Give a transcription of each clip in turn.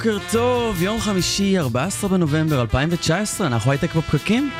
בוקר טוב, יום חמישי, 14 בנובמבר 2019, אנחנו הייטק בפקקים.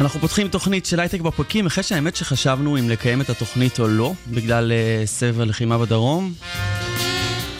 אנחנו פותחים תוכנית של הייטק בפקקים, אחרי שהאמת שחשבנו אם לקיים את התוכנית או לא, בגלל uh, סבב הלחימה בדרום.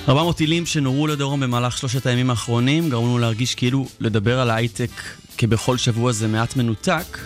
400 טילים שנורו לדרום במהלך שלושת הימים האחרונים, גרמו לנו להרגיש כאילו לדבר על ההייטק כבכל שבוע זה מעט מנותק.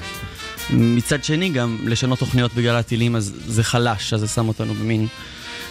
מצד שני, גם לשנות תוכניות בגלל הטילים, אז זה חלש, אז זה שם אותנו במין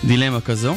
דילמה כזו.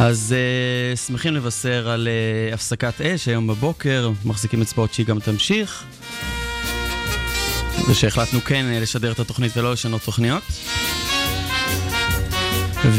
אז uh, שמחים לבשר על uh, הפסקת אש היום בבוקר, מחזיקים אצבעות שהיא גם תמשיך. ושהחלטנו כן uh, לשדר את התוכנית ולא לשנות תוכניות.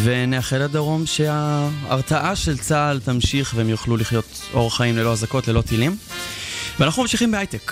ונאחל לדרום שההרתעה של צה"ל תמשיך והם יוכלו לחיות אורח חיים ללא אזעקות, ללא טילים. ואנחנו ממשיכים בהייטק.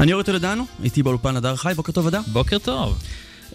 אני אורי טולדנו, איתי באולפן הדר חי, בוקר טוב הדר. בוקר טוב.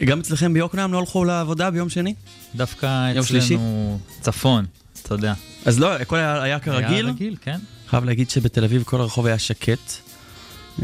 גם אצלכם ביוקנעם לא הלכו לעבודה ביום שני? דווקא יום שלישי? אצלנו צפון, אתה יודע. אז לא, הכל היה, היה כרגיל. היה רגיל, כן. חייב להגיד שבתל אביב כל הרחוב היה שקט.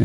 אמ,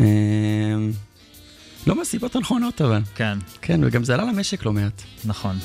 לא מהסיבות הנכונות אבל. כן, כן, וגם זה עלה למשק לא מעט. נכון.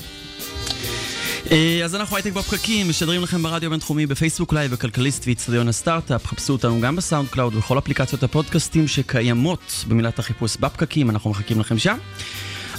אה, אז אנחנו הייטק בפקקים, משדרים לכם ברדיו הבינתחומי בפייסבוק live, בכלכליסט ואצטדיון הסטארט-אפ. חפשו אותנו גם בסאונד קלאוד ובכל אפליקציות הפודקאסטים שקיימות במילת החיפוש בפקקים, אנחנו מחכים לכם שם.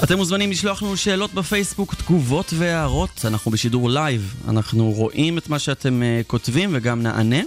אתם מוזמנים לשלוח לנו שאלות בפייסבוק, תגובות והערות. אנחנו בשידור live, אנחנו רואים את מה שאתם uh, כותבים וגם נענה.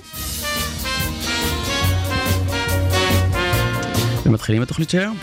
ומתחילים את התוכנית של היום.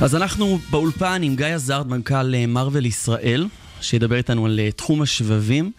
אז אנחנו באולפן עם גיא עזרד, מנכ"ל אה, מרוויל ישראל, שידבר איתנו על אה, תחום השבבים.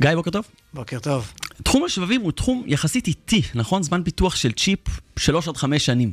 גיא, בוקר טוב. בוקר טוב. תחום השבבים הוא תחום יחסית איטי, נכון? זמן פיתוח של צ'יפ, שלוש עד חמש שנים.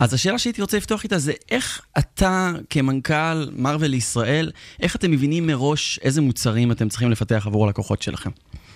אז השאלה שהייתי רוצה לפתוח איתה זה איך אתה כמנכ"ל מרוויל ישראל, איך אתם מבינים מראש איזה מוצרים אתם צריכים לפתח עבור הלקוחות שלכם?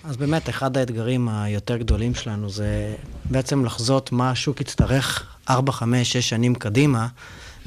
אז באמת, אחד האתגרים היותר גדולים שלנו זה בעצם לחזות מה השוק יצטרך 4, 5, 6 שנים קדימה,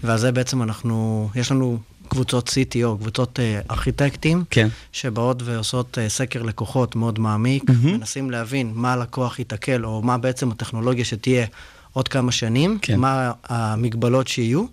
ועל זה בעצם אנחנו, יש לנו קבוצות CTO, קבוצות uh, ארכיטקטים, כן. שבאות ועושות uh, סקר לקוחות מאוד מעמיק, מהמם. מנסים להבין מה הלקוח ייתקל, או מה בעצם הטכנולוגיה שתהיה עוד כמה שנים, כן. מה המגבלות שיהיו,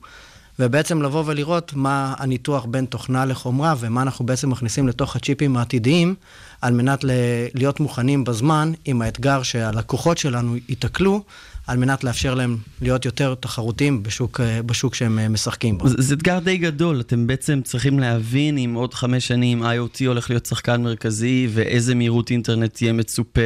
ובעצם לבוא ולראות מה הניתוח בין תוכנה לחומרה, ומה אנחנו בעצם מכניסים לתוך הצ'יפים העתידיים, על מנת ל- להיות מוכנים בזמן עם האתגר שהלקוחות שלנו ייתקלו, על מנת לאפשר להם להיות יותר תחרותיים בשוק, אה, בשוק שהם אה, משחקים בו. זה, זה אתגר די גדול, אתם בעצם צריכים להבין אם עוד חמש שנים IoT הולך להיות שחקן מרכזי ואיזה מהירות אינטרנט תהיה מצופה,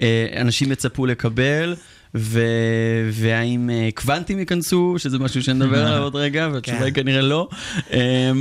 אה, אנשים יצפו לקבל. ו... והאם אה, קוונטים ייכנסו, שזה משהו שנדבר עליו עוד רגע, והתשובה כן. היא כנראה לא. אה,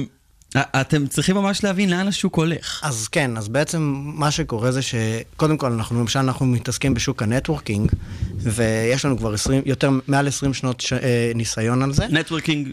אתם צריכים ממש להבין לאן השוק הולך. אז כן, אז בעצם מה שקורה זה שקודם כל, אנחנו למשל, אנחנו מתעסקים בשוק ה networking, ויש לנו כבר 20, יותר, מעל 20 שנות ש... אה, ניסיון על זה. networking,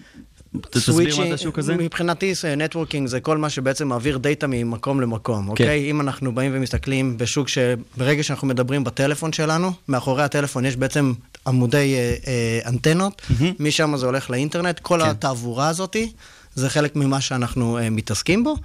תסביר מה זה השוק הזה? מבחינתי networking זה כל מה שבעצם מעביר data ממקום למקום, אוקיי? אם אנחנו באים ומסתכלים בשוק שברגע שאנחנו מדברים בטלפון שלנו, מאחורי הטלפון יש בעצם עמודי אה, אה, אנטנות, מהמם. משם זה הולך לאינטרנט, כל כן. התעבורה הזאתי, זה חלק ממה שאנחנו אה, מתעסקים בו.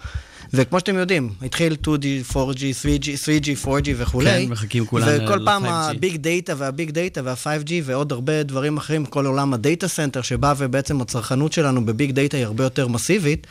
וכמו שאתם יודעים, התחיל 2G, 4G, 3G, 3G, 4G וכולי. כן, מחכים כולם וכל ל- פעם ל- 5G. ה big data וה big data וה-5G ועוד הרבה דברים אחרים, כל עולם ה data center שבא ובעצם הצרכנות שלנו ב big data היא הרבה יותר מסיבית.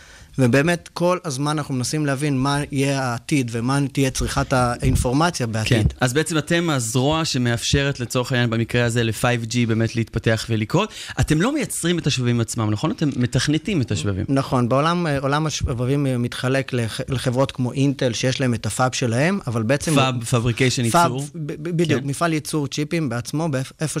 ובאמת כל הזמן אנחנו מנסים להבין מה יהיה העתיד ומה תהיה צריכת האינפורמציה כן, בעתיד. אז בעצם אתם הזרוע שמאפשרת לצורך העניין במקרה הזה ל-5G באמת להתפתח ולקרות. אתם לא מייצרים את השבבים עצמם, נכון? אתם מתכנתים את השבבים. נכון, בעולם אה, עולם השבבים אה, מתחלק לח- לחברות כמו אינטל, שיש להם את ה fab שלהם, אבל בעצם... fab, fabrication ייצור. בדיוק, כן. מפעל ייצור צ'יפים בעצמו, איפה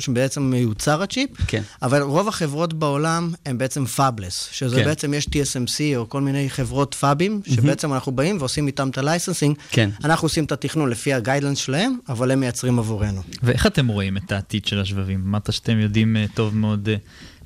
שבעצם מיוצר הצ'יפ. כן. אבל רוב החברות בעולם הן בעצם fabless, שזה כן. בעצם יש TSMC או כל מיני חברות fabים, שבעצם אנחנו באים ועושים איתם את ה licensing. כן. אנחנו עושים את התכנון לפי ה guidelines שלהם, אבל הם מייצרים עבורנו. ואיך אתם רואים את העתיד של השבבים? אמרת שאתם יודעים אה, טוב מאוד אה,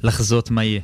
לחזות מה יהיה.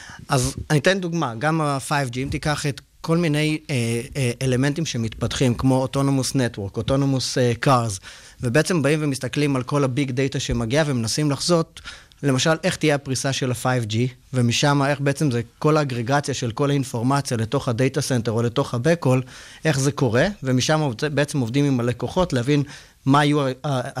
אז אני אתן דוגמה, גם ה-5G, אם תיקח את כל מיני אה, אה, אלמנטים שמתפתחים, כמו Network, Autonomous אה, Cars, ובעצם באים ומסתכלים על כל ה big data שמגיע ומנסים לחזות, למשל, איך תהיה הפריסה של ה-5G, ומשם איך בעצם זה כל האגרגציה של כל האינפורמציה לתוך ה data center או לתוך ה-backhaul, איך זה קורה, ומשם בעצם עובדים עם הלקוחות להבין מה יהיו ה- ה-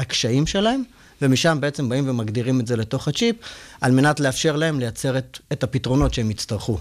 הקשיים שלהם. ומשם בעצם באים ומגדירים את זה לתוך הצ'יפ, על מנת לאפשר להם לייצר את, את הפתרונות שהם יצטרכו.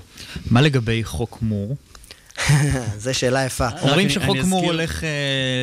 מה לגבי חוק מור? זו שאלה יפה. אומרים אני- שחוק מור הולך אה,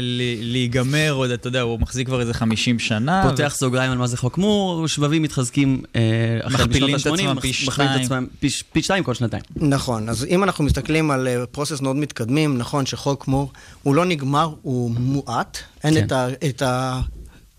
ל- להיגמר, עוד אתה יודע, הוא מחזיק כבר איזה 50 שנה. פותח סוגריים על מה זה חוק מור, שבבים מתחזקים אה, החל מכפילים בשנות את עצמם ה-80, פי מכפילים את. עצמם פי- שתיים כל שנתיים. נכון, אז אם אנחנו מסתכלים על פרוסס מאוד מתקדמים, נכון שחוק מור הוא לא נגמר, הוא מועט, אין כן. את ה...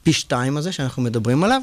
פי שתיים הזה שאנחנו מדברים עליו.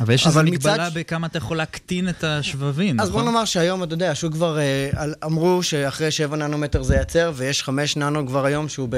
אבל יש איזו מגבלה מצד- בכמה אתה יכול להקטין את השבבים, אז בוא נכון? נאמר שהיום, אתה יודע, השוק כבר אה, אמרו שאחרי 7 ננומטר זה ייצר, ויש 5 ננו כבר היום שהוא ב...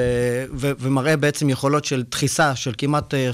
ו... ומראה בעצם יכולות של דחיסה של כמעט אה,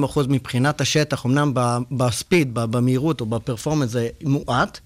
50-60 אחוז מבחינת השטח, אמנם. בספיד. במהירות או בפרפורמנס זה מועט,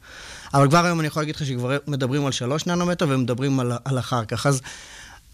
אבל כבר היום אני יכול להגיד לך שכבר מדברים על 3 ננומטר ומדברים על, על אחר כך. אז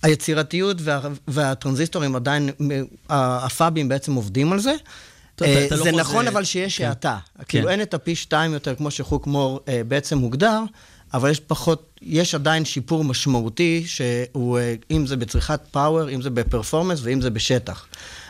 היצירתיות וה... והטרנזיסטורים עדיין, הפאבים בעצם עובדים על זה. אה, לא זה נכון אבל שיש כן. האטה. כאילו כן. אין את הפי שתיים יותר כמו שחוק מור אה, בעצם מוגדר, אבל יש פחות, יש עדיין שיפור משמעותי, שהוא, אה, אם זה בצריכת פאוור, אם זה בפרפורמנס ואם זה בשטח.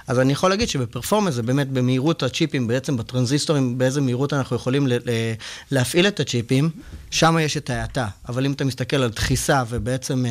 אז אני יכול להגיד שבפרפורמנס זה באמת במהירות הצ'יפים, בעצם בטרנזיסטורים, באיזה מהירות אנחנו יכולים ל- ל- להפעיל את הצ'יפים, שם יש את ההאטה. אבל אם אתה מסתכל על דחיסה ובעצם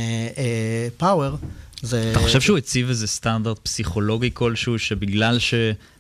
פאוור, זה... אתה חושב שהוא הציב איזה סטנדרט פסיכולוגי כלשהו, שבגלל ש...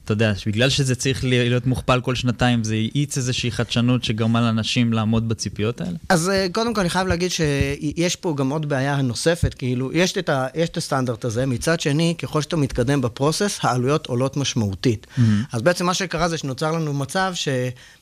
אתה יודע, שבגלל שזה צריך להיות מוכפל כל שנתיים, זה האיץ איזושהי חדשנות שגרמה לאנשים לעמוד בציפיות האלה? אז אה, קודם כל אני חייב להגיד שיש פה גם עוד בעיה נוספת, כאילו, יש את, ה, יש את הסטנדרט הזה, מצד שני, ככל שאתה מתקדם בפרוסס, העלויות עולות משמעותית. Mm-hmm. אז בעצם מה שקרה זה שנוצר לנו מצב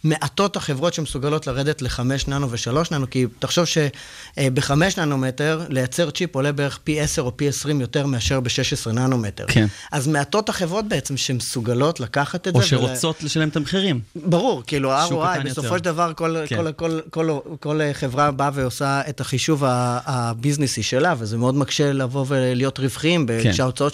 שמעטות החברות שמסוגלות לרדת לחמש ננו ושלוש ננו, כי תחשוב שבחמש ננומטר, לייצר צ'יפ עולה בערך פי עשר או פי עשרים יותר מאשר ב-16 ננומטר. כן. אז מעטות החברות בעצם שמסוגלות לקחת את או זה. שרוצות לשלם את המחירים. ברור, כאילו ה-ROI, בסופו יותר. של דבר כל, כן. כל, כל, כל, כל, כל חברה באה ועושה את החישוב הביזנסי שלה, וזה מאוד מקשה לבוא ולהיות רווחיים, כן. כשההוצאות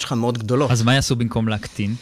שלך מאוד גדולות. אז מה יעשו במקום להקטין?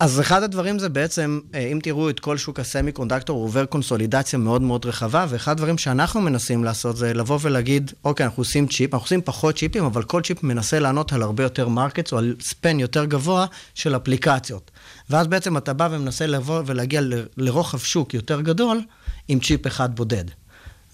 אז אחד הדברים זה בעצם, אה, אם תראו את כל שוק ה semiconductor, הוא עובר קונסולידציה מאוד מאוד רחבה, ואחד הדברים שאנחנו מנסים לעשות זה לבוא ולהגיד, אוקיי, אנחנו עושים צ'יפ, אנחנו עושים פחות צ'יפים, אבל כל צ'יפ מנסה לענות על הרבה יותר markets, או על span יותר גבוה של אפליקציות. ואז בעצם אתה בא ומנסה לבוא ולהגיע לרוחב שוק יותר גדול, עם צ'יפ אחד בודד.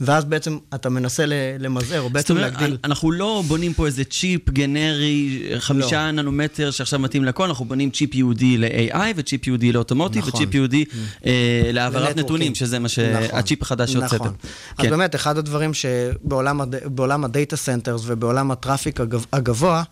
ואז בעצם אתה מנסה למזער, או בעצם אומרת, להגדיל. אנחנו לא בונים פה איזה צ'יפ גנרי, חמישה ננומטר שעכשיו מתאים לכל, אנחנו בונים צ'יפ ייעודי ל-AI וצ'יפ ייעודי לאוטומוטיב נכון. וצ'יפ ייעודי אה, להעברת. נתונים, שזה מה נכון, שהצ'יפ החדש שהוצאתם. נכון. אז כן. באמת, אחד הדברים שבעולם הד- בעולם ה data centers ובעולם ה traffic הגב- הגבוה, אה,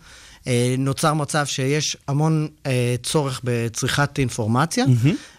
נוצר מצב שיש המון אה, צורך בצריכת אינפורמציה.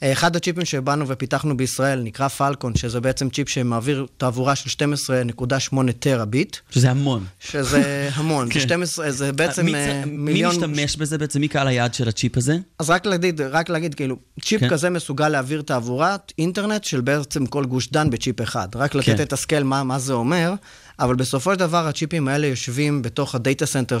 אה, אחד הצ'יפים שבאנו ופיתחנו בישראל נקרא פלקון, שזה בעצם צ'יפ שמעביר תעבורה של 12.8 terabit, שזה המון. שזה המון. כן. זה 12, זה בעצם מי אה, צ- מיליון... מי משתמש בזה בעצם? מי קהל היעד של הצ'יפ הזה? אז רק להגיד, רק להגיד, כאילו, צ'יפ כן. כזה מסוגל להעביר תעבורת אינטרנט של בעצם כל גוש דן בצ'יפ אחד. רק לתת כן. את ה scale מה, מה זה אומר, אבל בסופו של דבר הצ'יפים האלה יושבים בתוך ה data center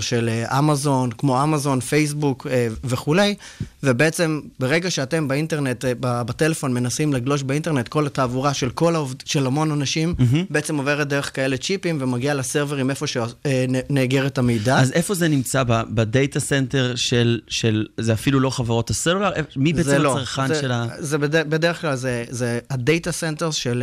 של אה, אמזון, כמו אמזון, פייסבוק אה, וכולי, ובעצם ברגע שאתם באינטרנט, אה, בטלפון, מנסים לגלוש באינטרנט, כל התעבורה של כל העובד, של המון אנשים, בעצם עוברת דרך כאלה צ'יפים ומגיעה ל serverים איפה שנאגרת המידע. אז איפה זה נמצא? ב data center של, של, זה אפילו לא חברות הסלולר? מי בעצם לא. הצרכן זה, של ה... זה בד... בדרך כלל זה, זה ה data center של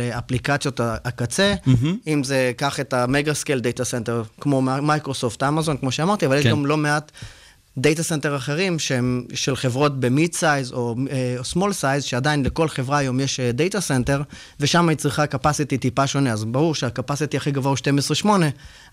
אפליקציות ה- הקצה, מהמם. אם זה, קח את ה mega scale data center, כמו מייקרוסופט, אמזון, כמו שאמרתי, אבל יש כן. גם לא מעט data center אחרים שהם של חברות ב mid size או, אה, small size, שעדיין לכל חברה היום יש data center, ושם היא צריכה capacity טיפה שונה. אז ברור שה-capacity הכי גבוה הוא 12.8,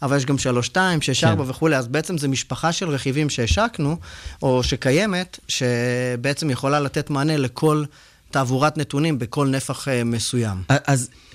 אבל יש גם 3.2, 6.4 כן. וכולי, אז בעצם זה משפחה של רכיבים שהשקנו, או שקיימת, שבעצם יכולה לתת מענה לכל תעבורת נתונים בכל נפח אה, מסוים. אז אה,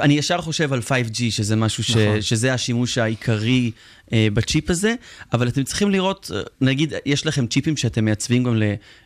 אני ישר חושב על 5G, שזה משהו ש... נכון. שזה השימוש העיקרי אה, בצ'יפ הזה, אבל אתם צריכים לראות, אה, נגיד, יש לכם צ'יפים שאתם מייצבים גם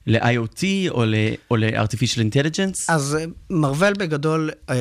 ל-IoT או ל- או ל-artificial intelligence? אז אה, מרוול בגדול אה,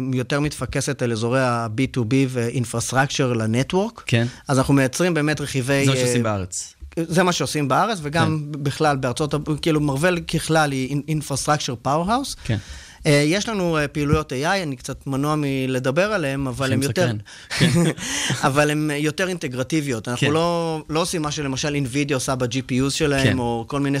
יותר מתפקסת על אזורי ה-B2B ו-infrastructure ל network. כן. אז אנחנו מייצרים באמת רכיבי... זה מה שעושים אה, בארץ. זה מה שעושים בארץ, וגם כן. בכלל בארצות הברית, כאילו מרוול ככלל היא infrastructure powerhouse. כן. אה, יש לנו אה, פעילויות AI, אני קצת מנוע מלדבר עליהן, אבל הן יותר... אבל הן יותר אינטגרטיביות. אנחנו כן. לא, לא עושים מה שלמשל NVIDIA עושה ב-GPUs שלהם, כן. או כל מיני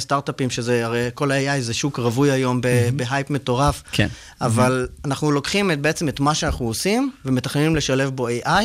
סטארט-אפים, שזה הרי כל ה-AI זה שוק רווי היום ב- בהייפ מטורף. כן. אבל אנחנו לוקחים את, בעצם את מה שאנחנו עושים, ומתכננים לשלב בו AI.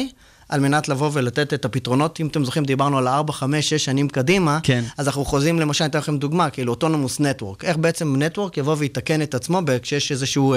על מנת לבוא ולתת את הפתרונות, אם אתם זוכרים, דיברנו על 4, 5, 6 שנים קדימה, כן. אז אנחנו חוזים, למשל, אני אתן לכם דוגמה, כאילו אוטונומוס נטוורק. איך בעצם נטוורק יבוא ויתקן את עצמו כשיש איזשהו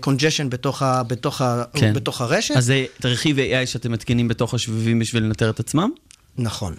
קונג'שן בתוך, ה, בתוך, ה, כן. בתוך הרשת? אז זה רכיב AI שאתם מתקינים בתוך השבבים בשביל לנטר את עצמם? נכון,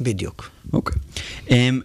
בדיוק. אוקיי. אמ,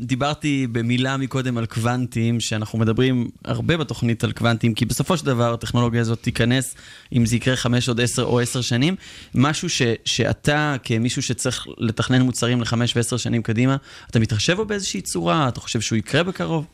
ודיברתי במילה מקודם על קוונטים, שאנחנו מדברים הרבה בתוכנית על קוונטים, כי בסופו של דבר הטכנולוגיה הזאת תיכנס, אם זה יקרה חמש עוד עשר או עשר שנים, משהו ש, שאתה, כמישהו שצריך לתכנן מוצרים לחמש ועשר שנים קדימה, אתה מתחשב בו באיזושהי צורה? אתה חושב שהוא יקרה בקרוב?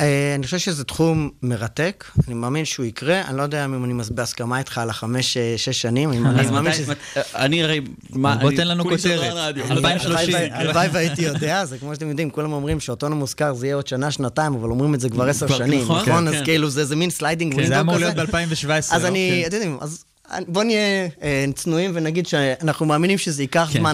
אה, אני חושב שזה תחום מרתק, אני מאמין שהוא יקרה, אני לא יודע אם אני בהסכמה איתך על החמש, אה, שש שנים, אני מאמין שזה... אני הרי, בוא תן לנו כותרת. רדיו. על 2030. הלוואי- והייתי יודע, זה כמו שאתם יודעים, כולם אומרים ש autonomous car זה יהיה עוד שנה, שנתיים, אבל אומרים את זה כבר עשר שנים, נכון, נכון? כן, אז כן. כאילו זה זה מין sliding window כזה. זה אמור להיות ב-2017. אז אני, אתם יודעים, אז בואו נהיה אה, צנועים ונגיד שאנחנו מאמינים שזה ייקח כן. זמן,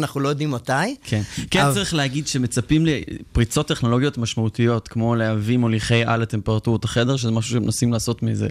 אנחנו לא יודעים מתי. כן, כן אבל- צריך להגיד שמצפים לפריצות טכנולוגיות משמעותיות, כמו להביא מוליכי על לטמפרטורות החדר, שזה משהו שמנסים לעשות מאיזה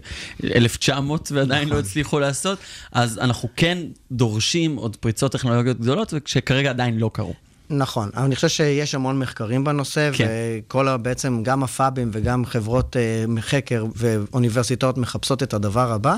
1900 ועדיין נכון. לא הצליחו לעשות, אז אנחנו כן דורשים עוד פריצות טכנולוגיות גדולות, שכרגע עדיין לא קרו. נכון, אבל אני חושב שיש המון מחקרים בנושא, כן. וכל ה... בעצם גם הפאבים וגם חברות אה, חקר ואוניברסיטאות מחפשות את הדבר הבא.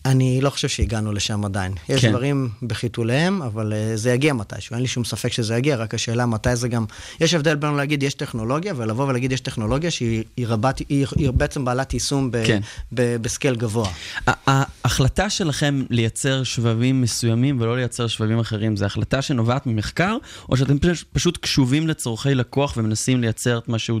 אני לא חושב שהגענו לשם עדיין. יש כן. דברים בחיתוליהם, אבל uh, זה יגיע מתישהו, אין לי שום ספק שזה יגיע, רק השאלה מתי זה גם... יש הבדל בין להגיד יש טכנולוגיה, ולבוא ולהגיד יש טכנולוגיה שהיא היא רבת, היא, היא בעצם בעלת יישום ב, כן. ב, בסקייל גבוה. ההחלטה שלכם לייצר שבבים מסוימים ולא לייצר שבבים אחרים, זו החלטה שנובעת ממחקר, או שאתם פש- פשוט קשובים לצורכי לקוח ומנסים לייצר את מה שהוא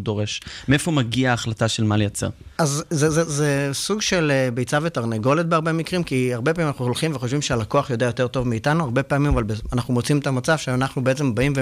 דורש? מאיפה מגיעה ההחלטה של מה לייצר? אז זה, זה, זה סוג של אה, ביצה ותרנגולת בהרבה מקרים, כי הרבה פעמים אנחנו הולכים וחושבים שהלקוח יודע יותר טוב מאיתנו, הרבה פעמים אבל אנחנו מוצאים את המצב שאנחנו בעצם באים ו...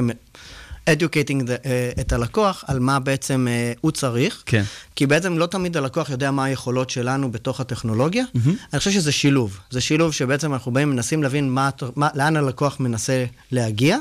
educating the, uh, את הלקוח על מה בעצם uh, הוא צריך. כן. כי בעצם לא תמיד הלקוח יודע מה היכולות שלנו בתוך הטכנולוגיה. Mm-hmm. אני חושב שזה שילוב. זה שילוב שבעצם אנחנו באים, מנסים להבין מה, מה, לאן הלקוח מנסה להגיע,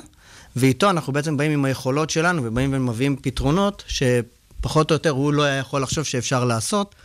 ואיתו אנחנו בעצם באים עם היכולות שלנו ובאים ומביאים פתרונות שפחות או יותר הוא לא היה יכול לחשוב שאפשר לעשות.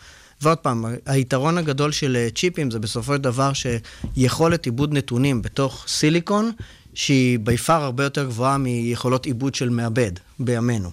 ועוד פעם, היתרון הגדול של אה, צ'יפים זה בסופו של דבר שיכולת עיבוד נתונים בתוך סיליקון, שהיא ביפר הרבה יותר גבוהה מיכולות עיבוד של מעבד בימינו.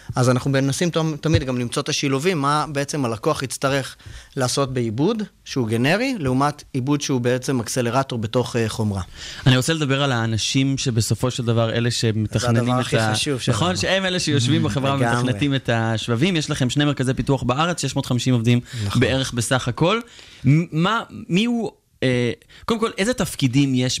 אז אנחנו מנסים תמיד גם למצוא את השילובים, מה בעצם הלקוח יצטרך לעשות בעיבוד, שהוא גנרי, לעומת עיבוד שהוא בעצם אקסלרטור בתוך uh, חומרה. אני רוצה לדבר על האנשים שבסופו של דבר אלה שמתכננים הדבר את הכי ה... חשוב שלנו. נכון, שהם אלה שיושבים בחברה. ומתכנתים את השבבים. יש לכם שני מרכזי פיתוח בארץ, 650 עובדים נכון. בערך בסך הכל. מה, מי הוא... אה, קודם כל, איזה תפקידים יש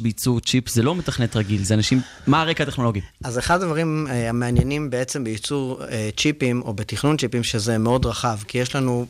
בייצור צ'יפ? זה לא מתכנת רגיל, זה אנשים... מה הרקע הטכנולוגי? אז אחד הדברים uh, המעניינים בעצם בייצור uh, צ'יפים, או בתכנון צ'יפים, שזה מאוד רחב, כי יש לנו,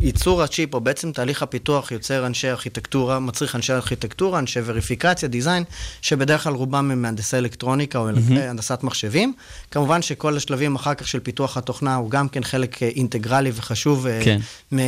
ייצור הצ'יפ, או בעצם תהליך הפיתוח, יוצר אנשי ארכיטקטורה, מצריך אנשי ארכיטקטורה, אנשי וריפיקציה, דיזיין, שבדרך כלל רובם הם מהנדסי אלקטרוניקה או. הנדסת מחשבים. כמובן שכל השלבים אחר כך של פיתוח התוכנה הוא גם כן חלק אינטגרלי וחשוב uh, כן. מה,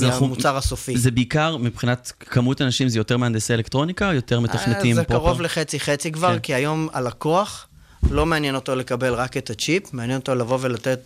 מהמוצר הסופי. זה בעיקר, מבחינת כמות אנשים, זה יותר מהנדסי אלקטרוניקה יותר מתכנתים זה פרופר? קרוב לחצי-חצי כבר, כן. כי היום הלקוח, לא מעניין אותו לקבל רק את הצ'יפ, מעניין אותו לבוא ולתת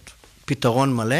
פתרון מלא.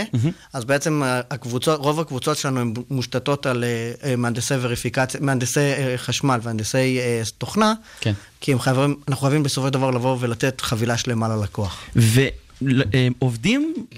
אז בעצם אה, הקבוצות, רוב הקבוצות שלנו הן מושתתות על אה, אה, מהנדסי וריפיקציה, מהנדסי אה, חשמל והנדסי אה, תוכנה, כן. כי הם חייבים, אנחנו חייבים בסופו של דבר לבוא ולתת חבילה שלמה ללקוח. ועובדים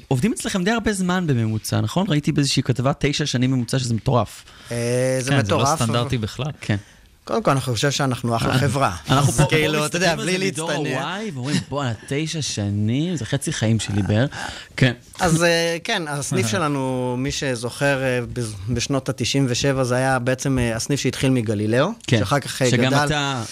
עובדים אצלכם די הרבה זמן בממוצע, נכון? ראיתי באיזושהי כתבה תשע שנים ממוצע שזה מטורף. אה, זה כן, זה מטורף. לא סטנדרטי בכלל. כן. קודם כל, אני חושב שאנחנו אחלה חברה. אנחנו פה, כאילו, אתה יודע, מסתכלים בלי על זה מדור להצטנע. ואומרים, בואנה, תשע שנים, זה חצי חיים שלי בערך. כן. אז אה, כן, הסניף שלנו, מי זוכר, אה, בז- בשנות ה-97 זה היה בעצם אה, הסניף שהתחיל מגלילאו, כן. שאחר כך אה, גדל. שגם אתה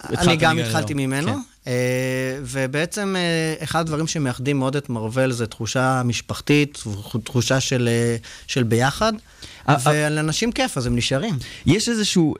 התחלת אני גם מגלילאו. התחלתי ממנו. אה, ובעצם אה, אחד הדברים שמאחדים מאוד את מרוול זה תחושה משפחתית, תחושה של, אה, של ביחד, ולאנשים כיף, אז הם נשארים. יש איזשהו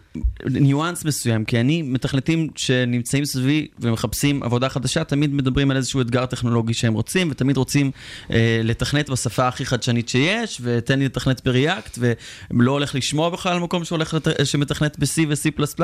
ניואנס מסוים, כי אני, מתכנתים שנמצאים סביבי ומחפשים עבודה חדשה, תמיד מדברים על איזשהו אתגר טכנולוגי שהם רוצים, ותמיד רוצים אה, לתכנת בשפה הכי חדשנית שיש, ותן לי לתכנת בריאקט, ולא הולך לשמוע בכלל על מקום שהולך לת... שמתכנת ב-C ו-C++,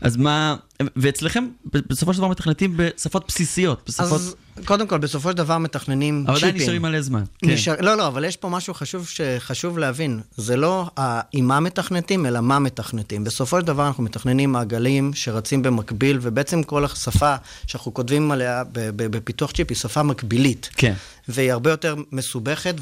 אז מה... ואצלכם, בסופו של דבר מתכנתים בשפות בסיסיות, בשפות... אז קודם כל, בסופו של דבר מתכננים אבל צ'יפים. עדיין נשארים מלא זמן. כן. נשאר, לא, לא, אבל יש פה משהו חשוב שחשוב להבין. זה לא עם מה מתכנתים, אלא מה מתכנתים. בסופו של דבר אנחנו מתכננים מעגלים שרצים במקביל, ובעצם כל השפה שאנחנו כותבים עליה בפיתוח צ'יפ היא שפה מקבילית. כן. והיא הרבה יותר מסובכת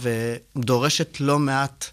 ודורשת לא מעט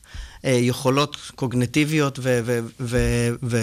אה, יכולות קוגנטיביות ו... ו, ו, ו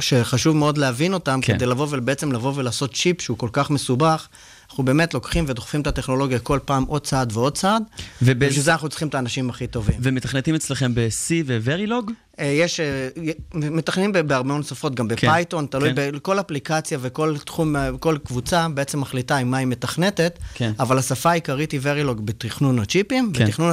שחשוב מאוד להבין אותם, כן. כן. כדי לבוא ובעצם לבוא ולעשות צ'יפ שהוא כל כך מסובך. אנחנו באמת לוקחים ודוחפים את הטכנולוגיה כל פעם עוד צעד ועוד צעד, ובשביל זה אנחנו צריכים את האנשים הכי טובים. ומתכנתים אצלכם ב-C ו-Verilog? אה, יש, אה, מתכננים בהרבה מאוד שפות, גם כן, בפייתון, תלוי כן. בכל אפליקציה וכל תחום, אה, כל קבוצה בעצם מחליטה עם מה היא מתכנתת, כן. אבל השפה העיקרית היא Verilog בתכנון הצ'יפים, כן. בתכנון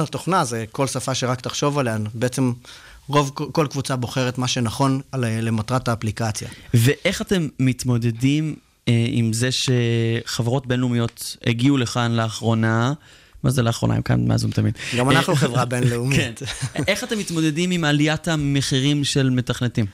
התוכנה זה כל שפה שרק תחשוב עליה, בעצם רוב, כל קבוצה בוחרת מה שנכון על- למטרת האפליקציה. ואיך אתם מתמודדים אה, עם זה שחברות בינלאומיות הגיעו לכאן לאחרונה? מה זה לאחרונה? הם כאן מאז ומתמיד. גם אנחנו אה, חברה בינלאומית. כן. איך אתם מתמודדים עם עליית המחירים של מתכנתים?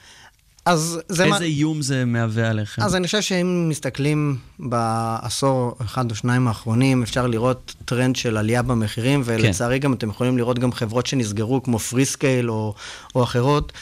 אז זה מה... איזה איום זה מהווה עליכם? אז אני חושב שאם מסתכלים בעשור אחד או שניים האחרונים, אפשר לראות טרנד של עלייה במחירים, ולצערי גם אתם יכולים לראות גם חברות שנסגרו, כמו פריסקייל או, או אחרות.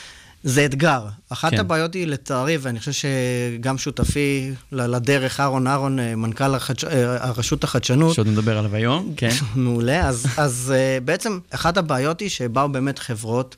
זה אתגר. אחת כן. כן. הבעיות היא, לצערי, ואני חושב שגם שותפי לדרך, אהרון אהרון, אה, מנכ"ל החדש... אה, הרשות החדשנות, שעוד נדבר עליו היום, כן. מעולה. אז, אז uh, בעצם אחת הבעיות היא שבאו באמת חברות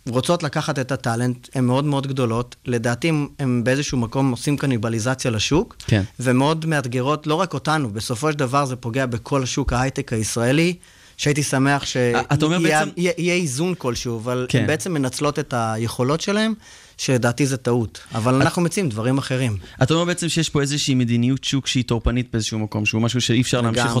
שרוצות לקחת את הטאלנט, הן מאוד מאוד גדולות. לדעתי הם באיזשהו מקום עושים קניבליזציה לשוק, כן. ומאוד מאתגרות לא רק אותנו, בסופו של דבר זה פוגע בכל שוק ההייטק הישראלי. שהייתי שמח שיהיה בעצם- יהיה- יהיה איזון כלשהו, אבל כן. הן בעצם מנצלות את היכולות שלהן, שלדעתי זה טעות. אבל אנחנו מציעים דברים אחרים. אתה אומר בעצם שיש פה איזושהי מדיניות שוק שהיא טורפנית באיזשהו מקום, שהוא משהו שאי אפשר להמשיך לגמרי.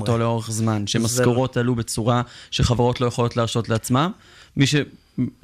אותו לאורך זמן, שמשכורות עלו בצורה שחברות לא יכולות להרשות לעצמם. מי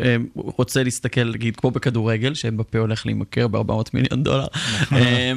שרוצה להסתכל, נגיד, כמו בכדורגל, שבפה הולך להימכר ב-400 מיליון דולר, אה,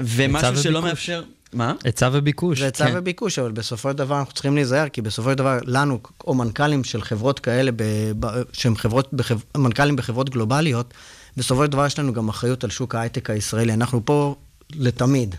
ומשהו שלא. מאפשר... מה? היצע וביקוש. זה היצע כן. וביקוש, אבל בסופו של דבר אנחנו צריכים להיזהר, כי בסופו של דבר לנו, או מנכ"לים של חברות כאלה, ב, ב, שהם חברות, בחב, מנכ"לים בחברות גלובליות, בסופו של דבר יש לנו גם אחריות על שוק ההייטק הישראלי. אנחנו פה לתמיד,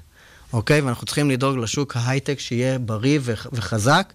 אוקיי? ואנחנו צריכים לדאוג לשוק ההייטק שיהיה בריא וח, וחזק.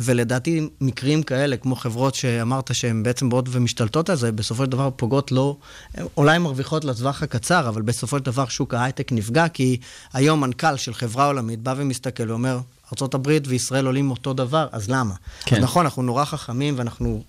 ולדעתי מקרים כאלה, כמו חברות שאמרת שהן בעצם באות ומשתלטות על זה, בסופו של דבר פוגעות לא, אולי מרוויחות לטווח הקצר, אבל בסופו של דבר שוק ההייטק נפגע, כי היום מנכ"ל של חברה עולמית בא ומסתכל ואומר, ארה"ב וישראל עולים אותו דבר, אז למה? כן. אז נכון, אנחנו נורא חכמים ואנחנו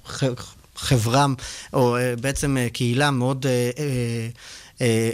חברה, או אה, בעצם אה, קהילה מאוד, אה,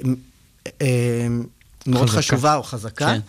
מאוד חזקה. חשובה או חזקה. כן.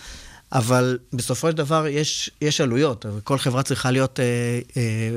אבל בסופו של דבר יש, יש עלויות, וכל חברה צריכה להיות אה, אה,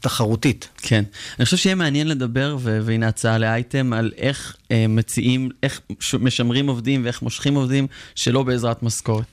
תחרותית. כן. אני חושב שיהיה מעניין לדבר, והנה הצעה לאייטם, על איך אה, מציעים, איך משמרים עובדים ואיך מושכים עובדים שלא בעזרת משכורת.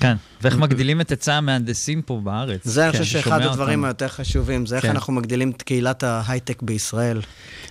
כן. ואיך מגדילים את היצע המהנדסים פה בארץ. זה, אני כן, חושב שאחד הדברים. היותר חשובים, זה איך כן. אנחנו מגדילים את קהילת ההייטק בישראל.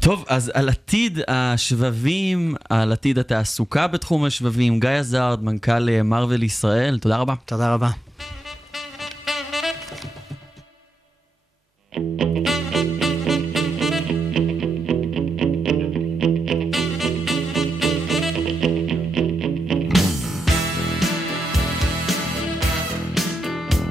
טוב, אז על עתיד השבבים, על עתיד התעסוקה בתחום השבבים, גיא עזרד, מנכ"ל אה, מרוויל ישראל, תודה רבה. תודה רבה.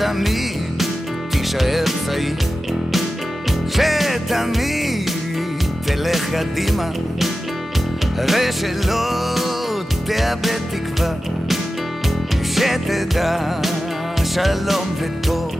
ושתמיד תישאר צעיר, שתמיד תל תלך קדימה, ושלא תאבד תקווה, שתדע שלום וטוב,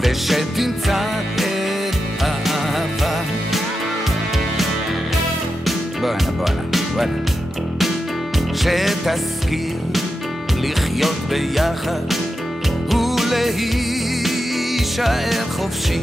ושתמצא את האהבה. בואנה, בואנה, בואנה. שתשכיל לחיות ביחד ולהישאר חופשי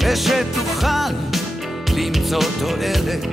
ושתוכל למצוא תועלת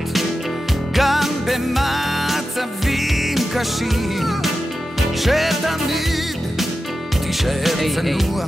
גם במצבים קשים שתמיד תישאר היי, צנוע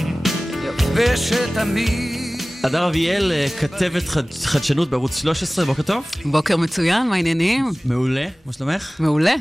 ושתמיד הדר אביאל, אה, כתבת חד- חדשנות בערוץ 13, בוקר טוב. בוקר מצוין, מה העניינים? מעולה, מה שלומך? מעולה.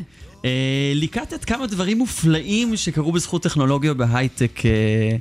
אה, ליקטת כמה דברים מופלאים שקרו בזכות טכנולוגיה בהייטק. אה,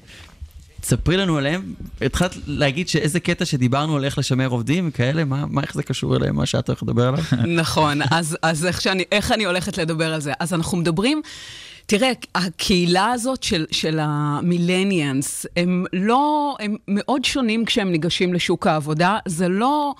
תספרי לנו עליהם. התחלת להגיד שאיזה קטע שדיברנו על איך לשמר עובדים וכאלה, מה, מה איך זה קשור אליהם, מה שאת הולכת לדבר עליו? נכון, אז, אז איך, שאני, איך אני הולכת לדבר על זה? אז אנחנו מדברים, תראה, הקהילה הזאת של, של המילניאנס, הם לא, הם מאוד שונים כשהם ניגשים לשוק העבודה, זה לא...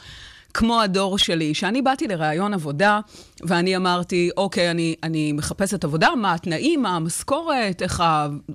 כמו הדור שלי, שאני באתי לראיון עבודה, ואני אמרתי, אוקיי, אני, אני מחפשת עבודה, מה התנאים, מה המשכורת, איך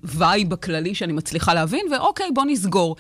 ה vibe הכללי שאני מצליחה להבין, ואוקיי, בוא נסגור.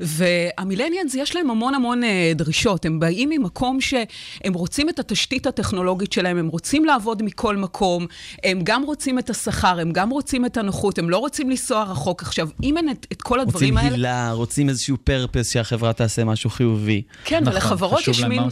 וה millennials, יש להם המון המון אה, דרישות. הם באים ממקום שהם רוצים את התשתית הטכנולוגית שלהם, הם רוצים לעבוד מכל מקום, הם גם רוצים את השכר, הם גם רוצים את הנוחות, הם לא רוצים לנסוע רחוק. עכשיו, אם אין את, את כל רוצים הדברים האלה... הילה, רוצים איזשהו פרפס שהחברה תעשה משהו חיובי. כן, נכון, ולחברות יש מין...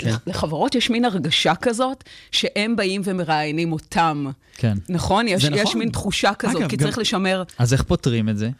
כן. לחברות יש מין הרגשה כזאת, שהם באים ומראיינים אותם. כן. נכון? יש, זה יש נכון. מין תחושה כזאת, אגב, כי גם- צריך לשמר... אז איך פותרים את זה?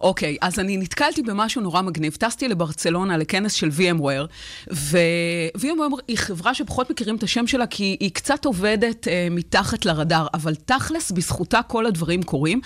אוקיי, אז אני נתקלתי במשהו נורא מגניב. טסתי לברצלונה לכנס של VMware, ו-VMware היא חברה שפחות מכירים את השם שלה, כי היא קצת עובדת אה, מתחת לרדאר, אבל תכלס, בזכותה כל הדברים קורים.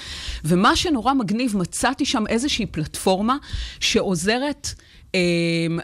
ומה שנורא מגניב, מצאתי שם איזושהי פלטפורמה שעוזרת... אה,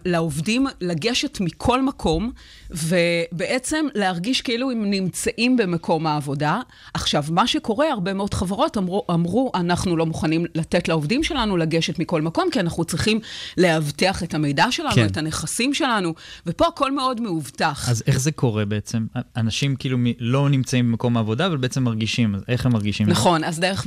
לעובדים לגשת מכל מקום, ובעצם להרגיש כאילו הם נמצאים במקום העבודה. עכשיו, מה שקורה, הרבה מאוד חברות אמרו, אמרו, אנחנו לא מוכנים לתת לעובדים שלנו לגשת מכל מקום, כי אנחנו צריכים לאבטח את המידע שלנו, כן. את הנכסים שלנו, ופה הכל מאוד מאובטח. אז איך זה קורה בעצם? אנשים כאילו מ- לא נמצאים במקום העבודה, אבל בעצם מרגישים, אז איך הם מרגישים? נכון, אז דרך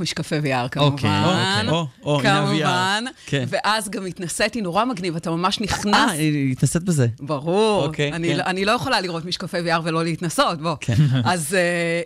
משקפי VR כמובן. אוקיי, או, או, הנה ה-VR. כמובן. כן. ואז גם התנסיתי נורא מגניב, אתה ממש נכנס... אה, התנסית בזה. ברור. אוקיי, אני, כן. לא, אני לא יכולה לראות משקפי VR ולא להתנסות, בוא. כן. אז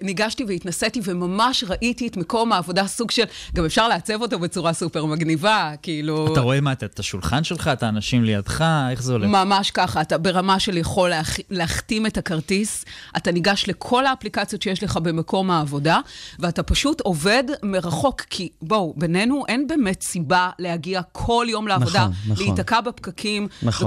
uh, ניגשתי והתנסיתי, וממש ראיתי את מקום העבודה, סוג של... גם אפשר לעצב אותו בצורה סופר מגניבה, כאילו... אתה רואה מה, את- השולחן שלך, את האנשים לידך, איך זה הולך? ממש ככה, אתה ברמה של יכול להח... להחתים את הכרטיס, אתה ניגש לכל האפליקציות שיש לך במקום העבודה, ואתה פשוט עובד מרחוק, כי בואו, בינינו אין באמת סיבה להגיע כל יום לעבודה, נכון, נכון. להיתקע בפקקים, נכון.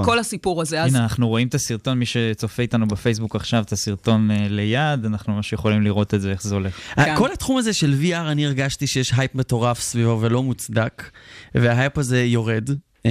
וכל הסיפור הזה. אז הנה, אנחנו רואים את הסרטון, מי שצופה איתנו בפייסבוק עכשיו, את הסרטון אה, ליד, אנחנו ממש יכולים לראות את זה, איך זה הולך. כן. כל התחום הזה של VR, אני הרגשתי שיש הייפ מטורף סביבו ולא מוצדק, וההייפ הזה יורד. אה,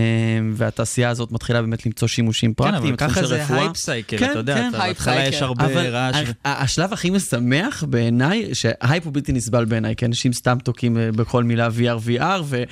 והתעשייה הזאת מתחילה באמת למצוא שימושים כן, פרקטיים, אבל בתחום ככה זה רפואה. hype cycle, כן, אתה יודע, כן. אתה- בהתחלה יש. הרבה אבל רעש. ו- ה- השלב הכי משמח בעיניי, שההייפ הוא בלתי נסבל בעיניי, כי אנשים סתם תוקעים אה, בכל מילה VR VR, ו-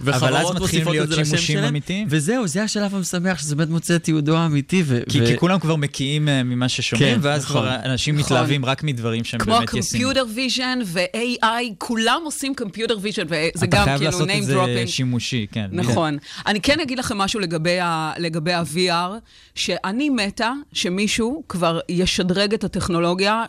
וחברות מתחילים מוסיפות להיות את זה לשם שימושים שלהם. אמיתיים. וזהו, זה השלב המשמח, שזה באמת מוצא את ייעודו האמיתי. ו- כי, ו- כי כולם כבר מקיאים אה, ממה ששומעים, כן, ואז נכון. כבר אנשים נכון. מתלהבים רק מדברים שהם כמו באמת ישימים. ה-computer vision ו-AI, כולם עושים computer vision, וזה אתה גם חייב כאילו לעשות את name זה dropping. שימושי, כן. נכון. אני כן אגיד לכם משהו לגבי ה- לגבי ה-VR, שאני מתה שמישהו כבר ישדרג את הטכנולוגיה,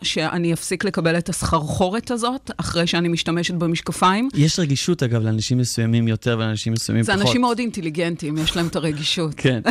שאני אפסיק לקבל את הסחרחורת הזאת, אחרי שאני משתמשת במשקפיים. יש רגישות, אגב, לאנשים מסוימים יותר ולאנשים מסוימים זה פחות. אנשים מאוד אינטליגנטים, יש להם את הרגישות. כן.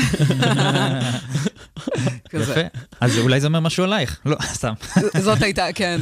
יפה. אז אולי זה אומר משהו עלייך. לא, סתם. זאת הייתה, כן.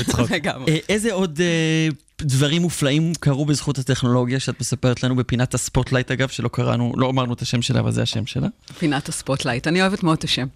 בצחוק. לגמרי. אה, איזה עוד אה, דברים מופלאים קרו בזכות הטכנולוגיה שאת מספרת לנו בפינת הספוטלייט, אגב, שלא קראנו, לא אמרנו את השם שלה, אבל זה השם שלה. פינת הספוטלייט, אני אוהבת מאוד את השם.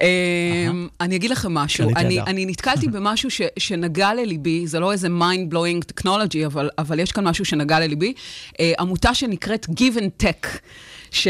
אמ, אני אגיד לכם משהו, אני, נתקלתי במשהו ש, שנגע לליבי, זה לא איזה mind blowing technology, אבל, אבל יש כאן משהו שנגע לליבי, אה, עמותה שנקראת Give and Tech. ש...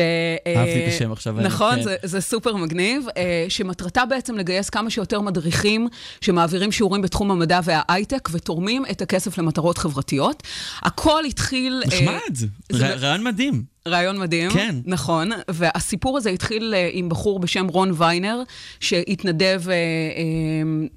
אהבתי את השם עכשיו, נכון, כן. זה, זה סופר מגניב, אה, שמטרתה בעצם לגייס כמה שיותר מדריכים שמעבירים שיעורים בתחום המדע וההייטק ותורמים את הכסף למטרות חברתיות. הכל התחיל... אה, נחמד, זה- רעיון מדהים. רעיון מדהים. כן. נכון, והסיפור הזה התחיל אה, עם בחור בשם רון ויינר, שהתנדב אה, אה,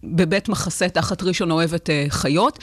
בבית מחסה תחת ראשון אוהבת אה, חיות,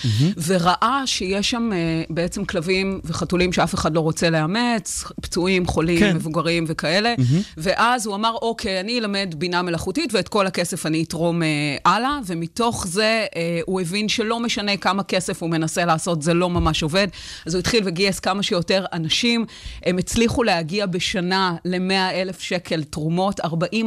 וראה שיש שם אה, בעצם כלבים וחתולים שאף אחד לא רוצה לאמץ, פצועים, חולים, כן. מבוגרים וכאלה, ואז הוא אמר, אוקיי, אני אלמד בינה מלאכותית ואת כל הכסף אני אתרום אה, הלאה, ומתוך זה אה, הוא הבין שלא משנה כמה כסף הוא מנסה לעשות, זה לא ממש עובד. אז הוא התחיל וגייס כמה שיותר אנשים. הם הצליחו להגיע בשנה ל-100 אלף שקל תרומות, 40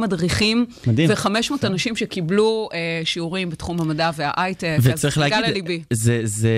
מדריכים. מדהים. ו-500 אנשים שקיבלו אה, שיעורים בתחום המדע וההייטק. וצריך להגיד, לליבי. זה, זה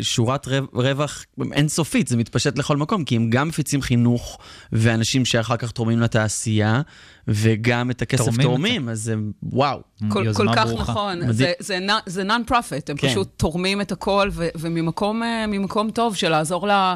שורת רו- רווח אינסופית, זה מתפשט לכל מקום, כי הם גם מפיצים חינוך ואנשים שאחר כך תורמים לתעשייה, וגם את הכסף תורמים תורמים, אז זה וואו. כל, כל כך ברוכה. נכון, מדהים. זה, זה, זה non-profit, הם כן. פשוט תורמים את הכל, ו, וממקום אה, טוב של לעזור ל,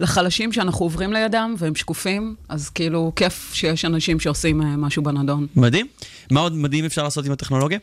לחלשים שאנחנו עוברים לידם, והם שקופים, אז כאילו, כיף שיש אנשים שעושים אה, משהו בנדון. מדהים. מה עוד מדהים אפשר לעשות עם הטכנולוגיה?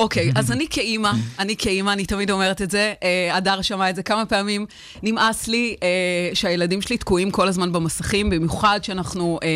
אוקיי, אז אני כאימא, אני כאימא, אני תמיד אומרת את זה, אה, הדר שמע את זה כמה פעמים, נמאס לי אה, שהילדים שלי תקועים כל הזמן במסכים, במיוחד שאנחנו, אה,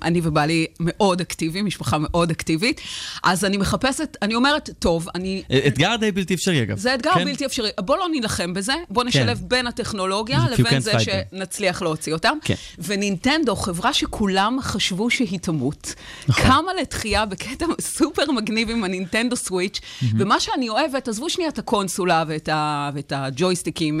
אני ובעלי מאוד אקטיביים, משפחה מאוד אקטיבית, אז אני מחפשת, אני אומרת, טוב, אני... אתגר די בלתי אפשרי, אגב. זה אתגר כן? בלתי אפשרי. בוא לא נילחם בזה, בוא נשלב כן. בין הטכנולוגיה לבין זה. שנצליח להוציא אותם. כן. ונינטנדו, חברה שכולם חשבו שהיא תמות, נכון. קמה לתחייה בקטע סופר מגניב עם הנינטנדו סוויץ', ומה שאני אוהבת, עזבו שנייה את הקונסולה ואת, ה, ואת הג'ויסטיקים,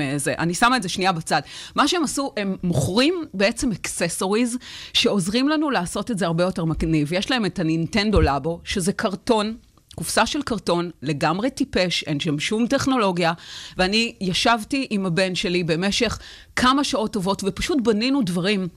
אה, זה, אני שמה את זה שנייה בצד. מה שהם עשו, הם מוכרים בעצם אקססוריז שעוזרים לנו לעשות את זה הרבה יותר מגניב. יש להם את הנינטנדו לבו, שזה קרטון. קופסה של קרטון, לגמרי טיפש, אין שם שום טכנולוגיה, ואני ישבתי עם הבן שלי במשך כמה שעות טובות, ופשוט בנינו דברים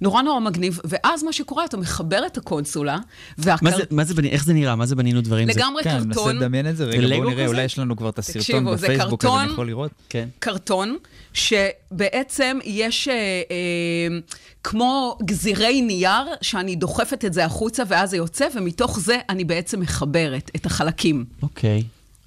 נורא נורא מגניב, ואז מה שקורה, אתה מחבר את הקונסולה, והקר... מה זה, מה זה, בני- איך זה נראה? מה זה בנינו דברים? זה- לגמרי כן, מנסה קרטון, לדמיין את זה. רגע, בואו נראה, כזה? אולי יש לנו כבר את הסרטון תקשיבו, זה בפייסבוק, אז אני קרטון. יכול לראות. כן. קרטון, שבעצם יש אה, אה, כמו גזירי נייר, שאני דוחפת את זה החוצה ואז זה יוצא, ומתוך זה אני בעצם מחברת את החלקים, אוקיי,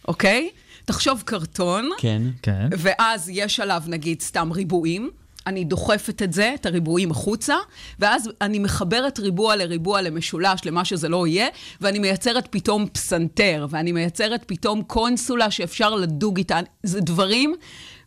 אוקיי? תחשוב קרטון, כן. כן. ואז יש עליו נגיד סתם ריבועים. אני דוחפת את זה, את הריבועים החוצה, ואז אני מחברת ריבוע לריבוע למשולש, למה שזה לא יהיה, ואני מייצרת פתאום פסנתר, ואני מייצרת פתאום קונסולה שאפשר לדוג איתה. זה דברים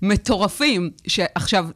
מטורפים, שעכשיו...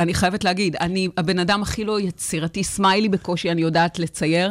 אני חייבת להגיד, אני הבן אדם הכי לא יצירתי, סמיילי בקושי, אני יודעת לצייר.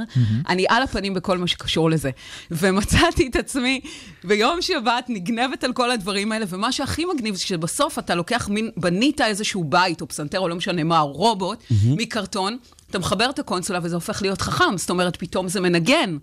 אני על הפנים בכל מה שקשור לזה. ומצאתי את עצמי ביום שבת נגנבת על כל הדברים האלה, ומה שהכי מגניב זה שבסוף אתה לוקח מין, בנית איזשהו בית, או פסנתר, או לא משנה מה, או רובוט, מקרטון. אתה מחבר את הקונסולה וזה הופך להיות חכם, זאת אומרת, פתאום זה מנגן,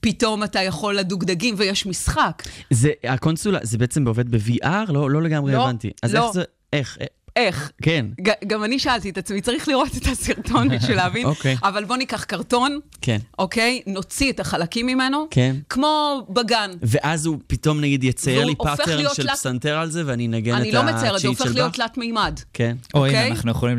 פתאום אתה יכול לדוג דגים ויש משחק. זה, הקונסולה, זה בעצם עובד ב-VR? לא, לא לגמרי לא, הבנתי. אז לא. איך זה, איך? איך? כן, ג- גם אני שאלתי את עצמי, צריך לראות את הסרטון בשביל להבין, אוקיי. אבל בוא ניקח קרטון, כן. אוקיי? נוציא את החלקים ממנו, כן. כמו בגן. ואז הוא פתאום נגיד יצייר לי pattern של תלת- פסנתר על זה, ואני אנגן את אני הצ'יט לא של מציירת, זה הופך להיות? תלת מימד. כן. או, הנה, אוקיי? אנחנו יכולים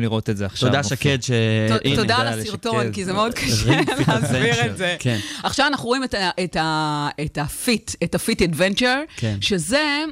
לראות את זה עכשיו. תודה. שקד ש... ת- הנה. תודה על הסרטון. כי זה מאוד קשה להסביר. את זה. כן. עכשיו אנחנו רואים את ה Fit, את ה Fit Adventure, כן. שזה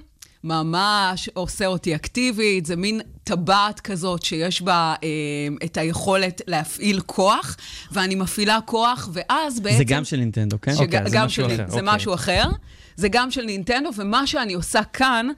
ממש עושה אותי אקטיבית, זה מין טבעת כזאת שיש בה אה, את היכולת להפעיל כוח, ואני מפעילה כוח, ואז בעצם... זה גם של נינטנדו, כן? אוקיי, שג- אז זה משהו שלי, אחר, זה אוקיי. משהו אחר. זה גם של נינטנדו, ומה שאני עושה כאן,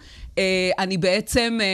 אני בעצם אה,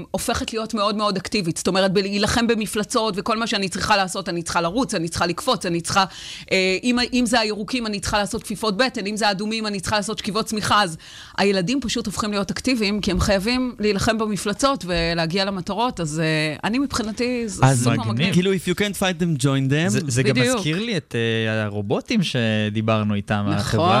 הופכת להיות מאוד מאוד אקטיבית. זאת אומרת, בלהילחם במפלצות, וכל מה שאני צריכה לעשות, אני צריכה לרוץ, אני צריכה לקפוץ, אני צריכה... אה, אם, אם זה הירוקים, אני צריכה לעשות כפיפות בטן, אם זה האדומים, אני צריכה לעשות שכיבות צמיחה. אז הילדים פשוט הופכים להיות אקטיביים, כי הם חייבים להילחם במפלצות ולהגיע למטרות, אז אה, אני מבחינתי, זה אז סופר מגניב. מגניב. כאילו, if you can't fight them, join them. זה, זה גם. מזכיר לי את uh, הרובוטים שדיברנו איתם, נכון. החברה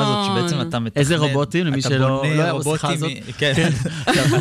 הזאת, שבעצם אתה מתכנן... איזה רובוטים? למי אתה שלא- בונה לא רובוטים כן,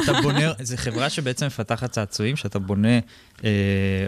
אתה, בונה, זו חברה שבעצם מפתחת צעצועים, שאתה בונה אה,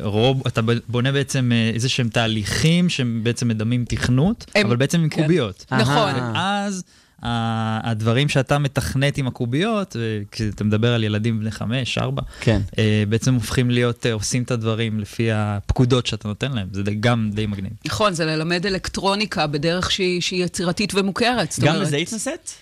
רוב, אתה בונה בעצם אה, איזה שהם תהליכים שהם בעצם מדמים תכנות, הם- אבל בעצם עם כן. קוביות. נכון. אהה. ואז הדברים שאתה מתכנת עם הקוביות, אה, כשאתה מדבר על ילדים בני חמש, ארבע, כן. אה, בעצם הופכים להיות, אה, עושים את הדברים לפי הפקודות שאתה נותן להם, זה גם די מגניב. נכון, זה ללמד אלקטרוניקה בדרך שהיא, שהיא יצירתית ומוכרת. גם לזה התנסית?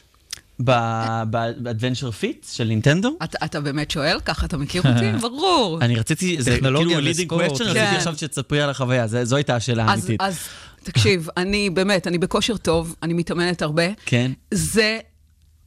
ב Adventure Fit של נינטנדו? אתה, אתה באמת שואל? ככה אתה מכיר אותי? ברור. אני רציתי, זה טכנולוגיה כאילו לידינג כן. רציתי עכשיו שתספרי על החוויה, זה- זו הייתה השאלה האמיתית. אז תקשיב, אני באמת, אני בכושר טוב, אני מתאמנת הרבה. כן. זה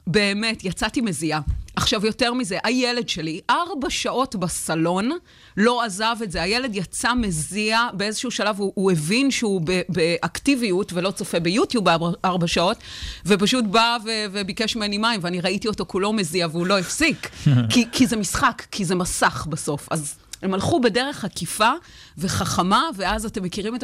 באמת, יצאתי מזיעה. עכשיו, יותר מזה, הילד שלי, ארבע שעות בסלון, לא עזב את זה. הילד יצא מזיע באיזשהו שלב, הוא, הוא הבין שהוא ב, באקטיביות ולא צופה ביוטיוב ארבע שעות, ופשוט בא ו, וביקש ממני מים, ואני ראיתי אותו כולו מזיע והוא לא הפסיק. כי, כי זה משחק, כי זה מסך בסוף. אז הם הלכו בדרך עקיפה וחכמה, ואז אתם מכירים את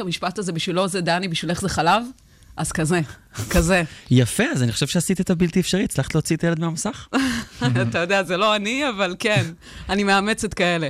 המשפט הזה, בשבילו זה דני, בשבילך זה חלב? אז כזה, כזה. יפה, אז אני חושב שעשית את הבלתי אפשרי, הצלחת להוציא את הילד מהמסך? אתה יודע, זה לא אני, אבל כן, אני מאמצת כאלה.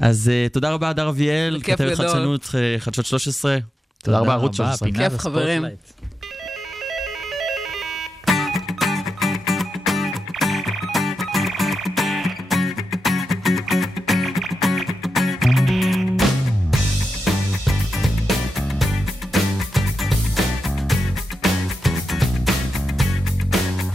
אז אה, תודה רבה, הדר אביאל, בכיף כתבת. חדשנות, אה, חדשות 13. תודה רבה, ערוץ 13. פינה כיף, חברים.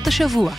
חדשות השבוע.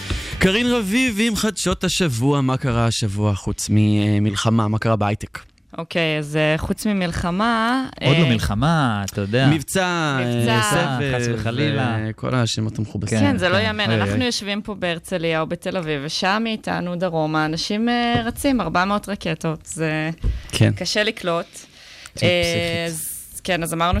קרין רביב עם חדשות השבוע, מה קרה השבוע חוץ ממלחמה, מה קרה בהייטק? אוקיי, אז אה, חוץ ממלחמה... עוד לא אה, מלחמה, אתה יודע. מבצע, אה, מבצע. סבב, חס וחלילה. וכל השמות המכובסים. כן, זה לא כן. ייאמן. אוי, אנחנו אוי. יושבים פה בהרצליה או בתל אביב, ושם מאיתנו דרומה, אנשים אה, רצים 400 רקטות. זה כן. קשה לקלוט. אה, פסיכית. אז כן, אז אמרנו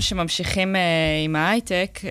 שממשיכים אה, עם ההייטק, אה,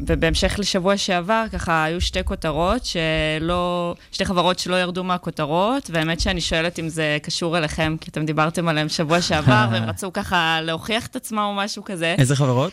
ובהמשך לשבוע שעבר, ככה, היו שתי כותרות שלא, שתי חברות שלא ירדו מהכותרות, והאמת שאני שואלת אם זה קשור אליכם, כי אתם דיברתם עליהם שבוע שעבר, והם רצו ככה להוכיח את עצמם או משהו כזה. איזה חברות?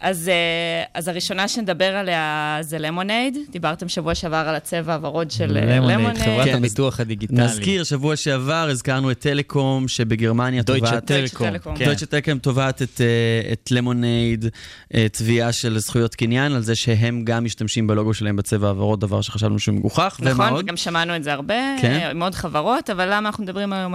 אז, אה, אז הראשונה שנדבר עליה זה למונייד. דיברתם שבוע שעבר על הצבע הוורוד של אה, למונייד, למונייד. חברת כן, הביטוח הדיגיטלי. נזכיר, שבוע שעבר הזכרנו את טלקום, שבגרמניה דויטשה תובעת... טלקום. טלקום. דויטשה טלקום תובעת את, אה, את למונייד, אה, תביעה של זכויות קניין, על זה שהם גם משתמשים בלוגו שלהם בצבע הוורוד, דבר שחשבנו שהוא מגוחך. נכון? וגם שמענו את זה הרבה, כן. עוד חברות, אבל למה אנחנו מדברים היום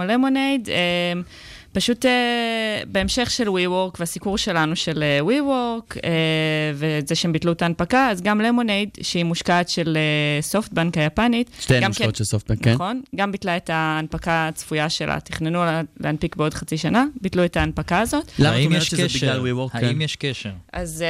על למונייד? פשוט אה, בהמשך של WeWork והסיקור שלנו של אה, WeWork, אה, וזה שהם ביטלו את ההנפקה, אז גם למונייד, שהיא מושקעת של סופטבנק היפנית, שתיהן מושקעות של סופטבנק, כן? נכון, גם ביטלה את ההנפקה הצפויה שלה, תכננו לה- להנפיק בעוד חצי שנה, ביטלו את ההנפקה הזאת. למה את האם אומרת יש שזה קשר? בגלל WeWork? כן. האם יש קשר? אז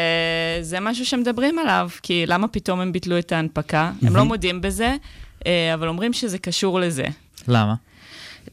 uh, זה משהו שמדברים עליו, כי למה פתאום הם ביטלו את ההנפקה? הם לא מודים בזה, uh, אבל אומרים שזה קשור לזה. למה?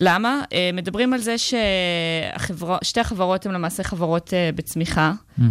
למה? Uh, מדברים על זה ששתי החברות הן למעשה חברות uh, בצמיחה. Uh,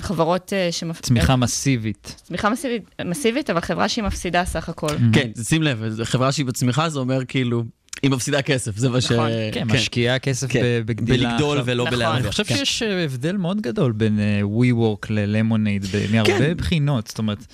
חברות uh, שמפ... צמיחה מסיבית. צמיחה מסיבית, מסיבית, אבל חברה שהיא מפסידה סך הכל. כן, שים לב, חברה שהיא בצמיחה, זה אומר כאילו, היא מפסידה כסף, זה מה ש... נכון. כן, משקיעה כסף כן, בגדילה. בלגדול. ולא נכון. בלהרוויח. אני חושב כן. שיש אה, הבדל מאוד גדול בין אה, WeWork ללמונייד, מהרבה כן. בחינות. זאת אומרת,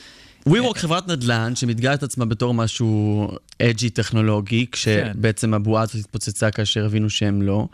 WeWork חברת נדל"ן שמתגאה את עצמה בתור משהו אג'י טכנולוגי, כשבעצם הבועה הזאת התפוצצה כאשר הבינו שהם לא.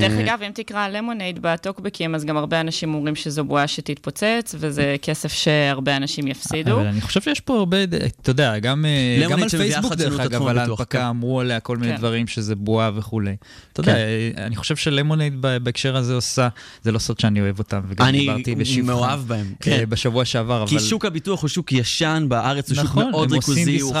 דרך אה, אגב, אם תקרא למונייד בטוקבקים, אז גם הרבה אנשים אומרים שזו בועה שתתפוצץ, וזה כסף שהרבה אנשים יפסידו. אבל אני חושב שיש פה הרבה, אתה יודע, גם אה, גם על פייסבוק דרך אגב, על ההנפקה כן. אמרו עליה כל מיני כן. דברים שזה בועה וכולי. אתה יודע, אה, אני חושב שלמונייד בהקשר הזה עושה, זה לא סוד שאני אוהב אותם, וגם אני דיברתי בשבחם. מאוהב בהם, כן. בשבוע שעבר, כי אבל... שוק הביטוח הוא שוק ישן בארץ, הוא שוק נכון, מאוד ריכוזי, הוא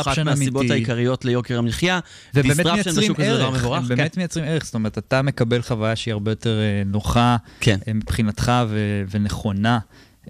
אחת מהסיבות. העיקריות ליוקר המחיה. ובאמת מייצרים ערך, הם כן. באמת מייצרים ערך, זאת אומרת, אתה מקבל חוויה שהיא הרבה יותר אה, נוחה כן. אה, מבחינתך ו- ונכונה,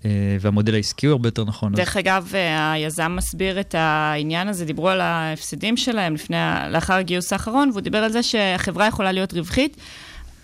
אה, והמודל העסקי הוא הרבה יותר נכון. אז- דרך אגב, אה, היזם מסביר את העניין הזה, דיברו על ההפסדים שלהם לפני, לאחר הגיוס האחרון, והוא דיבר על זה שהחברה יכולה להיות רווחית,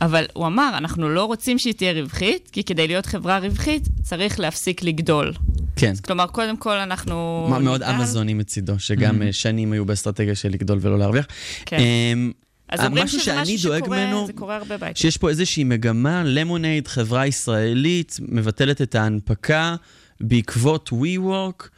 אבל הוא אמר, אנחנו לא רוצים שהיא תהיה רווחית, כי כדי להיות חברה רווחית, צריך להפסיק לגדול. כן. אז כלומר, קודם כל אנחנו... מה- מאוד. אמזוני מצידו, שגם אה, שנים היו באסטרטגיה של לגדול ולא להרוויח. כן. אמ, אז אומרים משהו שזה משהו שקורה, ממנו, זה קורה הרבה בהייטק. שיש פה איזושהי מגמה, למונייד, חברה ישראלית, מבטלת את ההנפקה בעקבות WeWork.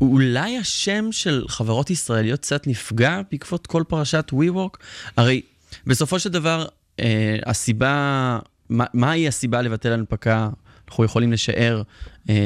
אולי השם של חברות ישראליות קצת נפגע בעקבות כל פרשת WeWork? הרי בסופו של דבר, אה, הסיבה, מה, מהי הסיבה לבטל הנפקה? אנחנו יכולים לשער אה,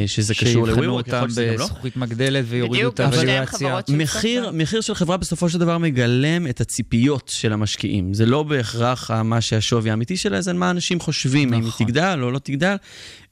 שזה קשור יכול אותם גם לא. בזכוכית מגדלת ויורידו את הווליואציה. מחיר. מחיר של חברה בסופו של דבר מגלם את הציפיות של המשקיעים. זה לא בהכרח מה שהשווי האמיתי שלה, זה מה אנשים חושבים, אם היא נכון. תגדל או לא תגדל.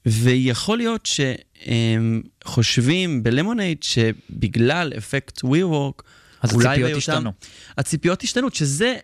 ויכול להיות שהם חושבים בלמונייד שבגלל אפקט WeWork, אז אולי הציפיות השתנו. הציפיות השתנו, שזה,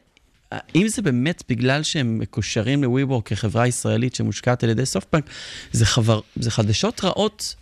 אם זה באמת בגלל שהם מקושרים ל-WeWork כחברה ישראלית שמושקעת על ידי סופטבנק, זה, חבר, זה חדשות רעות.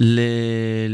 ל...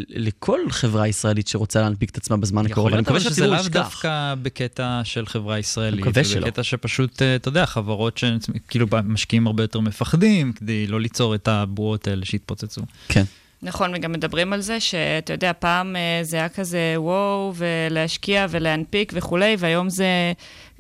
לכל חברה ישראלית שרוצה להנפיק את עצמה בזמן הקרוב. אני מקווה שזה לאו. דווקא בקטע של חברה ישראלית. מקווה זה שלא. בקטע שפשוט, אה, אתה יודע, חברות שכאילו משקיעים הרבה יותר מפחדים, כדי לא ליצור את הבועות האלה שהתפוצצו. כן. נכון, וגם מדברים על זה שאתה יודע, פעם אה, זה היה כזה וואו, ולהשקיע ולהנפיק וכולי, והיום זה,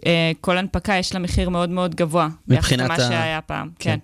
אה, כל הנפקה יש לה מחיר מאוד מאוד גבוה. מבחינת ה- למה שהיה פעם, כן. כן.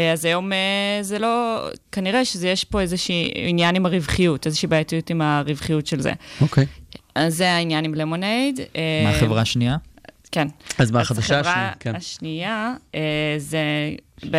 אה, אז היום זה לא, כנראה שיש פה איזשהו עניין עם הרווחיות, איזושהי בעייתיות עם הרווחיות של זה. אוקיי. אז זה העניין עם למונייד. מה החברה השנייה? כן. אז מה החדשה השנייה? החברה כן. השנייה אה, זה...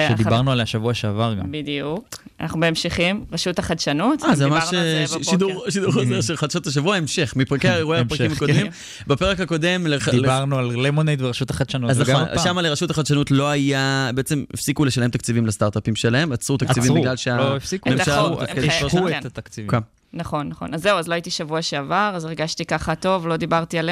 שדיברנו עליה שבוע שעבר גם. בדיוק. אנחנו בהמשכים, רשות החדשנות. אה, זה ממש זה ש-. שידור שידור חוזר של חדשות השבוע, המשך, מפרקי אירועי המשך, הפרקים כן. הקודמים. בפרק הקודם, דיברנו על למונייד ורשות החדשנות. אז נכון. שם לרשות החדשנות לא היה, בעצם הפסיקו לשלם תקציבים לסטארט-אפים שלהם, עצרו תקציבים בגלל שה... לא הפסיקו, הם דחו, כן. את התקציבים. נכון, נכון. אז זהו, אז לא הייתי שבוע שעבר, אז הרגשתי ככה טוב, לא דיברתי על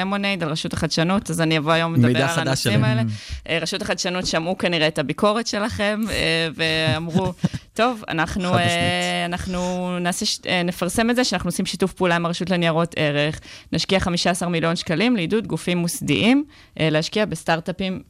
למונייד, על רשות החדשנות, אז אני אבוא היום לדבר על הנושאים. האלה. אה, רשות החדשנות שמעו כנראה את הביקורת שלכם, אה, ואמרו, טוב, אנחנו. אה, אנחנו נעשה, נפרסם את זה, שאנחנו עושים שיתוף פעולה עם הרשות לניירות ערך, נשקיע 15 מיליון שקלים לעידוד גופים מוסדיים להשקיע בסטארט-אפים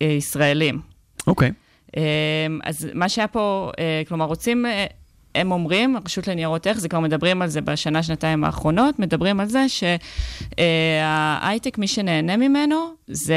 ישראלים. אוקיי. אמ, אז מה שהיה פה, כלומר, רוצים, הם אומרים, הרשות לניירות ערך, זה כבר מדברים על זה בשנה, שנתיים האחרונות, מדברים על זה שההייטק, מי שנהנה ממנו, זה...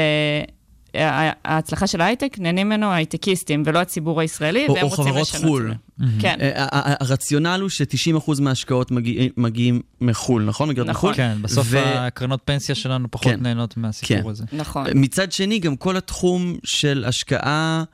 אה, ההצלחה של ההייטק, נהנים ממנו הייטקיסטים, ולא הציבור הישראלי, או- והם או רוצים חברות לשנות חו"ל. את זה. כן, אה, הרציונל הוא ש-90% מההשקעות מגיע- מגיעים מחו"ל, נכון? מגיעות נכון. מחו"ל? כן, בסוף ו- הקרנות פנסיה שלנו פחות כן. נהנות מהסיפור כן. הזה. נכון. מצד שני, גם כל התחום של השקעה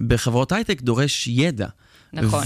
בחברות הייטק דורש ידע. נכון.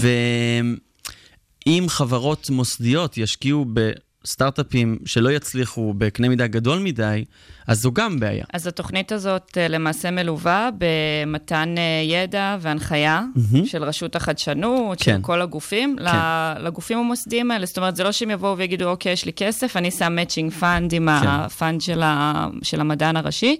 ואם חברות מוסדיות ישקיעו בסטארט-אפים שלא יצליחו בקנה מידה גדול מדי, אז זו גם בעיה. אז התוכנית הזאת אה, למעשה מלווה במתן אה, ידע והנחיה מהמם. של רשות החדשנות, כן. של כל הגופים, כן. לגופים המוסדיים האלה. זאת אומרת, זה לא שהם יבואו ויגידו, אוקיי, יש לי כסף, אני שם matching fund עם כן. ה fund של, ה, של המדען הראשי.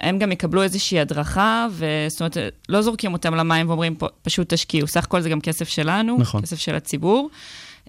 הם גם יקבלו איזושהי הדרכה, וזאת אומרת, לא זורקים אותם למים ואומרים, "פה, פשוט תשקיעו. סך הכל זה גם כסף שלנו, נכון. כסף של הציבור.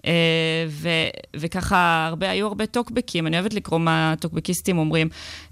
אה, ו, וככה, הרבה, היו הרבה טוקבקים, אני אוהבת לקרוא מה הטוקבקיסטים אומרים.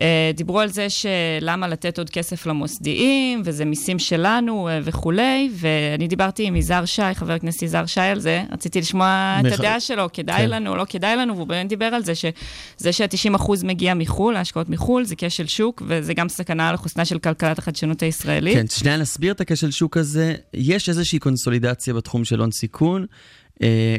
אה, דיברו על זה שלמה לתת עוד כסף למוסדיים, וזה מיסים שלנו אה, וכולי, ואני דיברתי עם יזהר שי, חבר הכנסת יזהר שי על זה, רציתי לשמוע את מח- הדעה שלו, כדאי כן. לנו, לא כדאי לנו, והוא באמת דיבר על זה, שזה שה-90% מגיע מחו"ל, ההשקעות מחו"ל, זה כשל שוק, וזה גם סכנה לחוסנה של כלכלת החדשנות הישראלית. כן, שנייה נסביר את הכשל שוק הזה. יש איזושהי קונסולידציה בתחום של הון סיכון.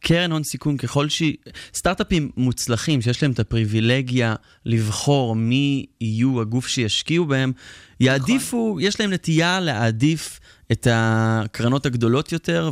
קרן הון סיכון ככל שהיא... סטארט-אפים מוצלחים שיש להם את הפריבילגיה לבחור מי יהיו הגוף שישקיעו בהם, יעדיפו, יש להם נטייה להעדיף את הקרנות הגדולות יותר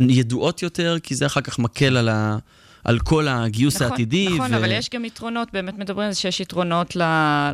והידועות יותר, כי זה אחר כך מקל על, ה... על כל הגיוס נכון, העתידי. נכון, אבל יש גם יתרונות, באמת מדברים על זה שיש יתרונות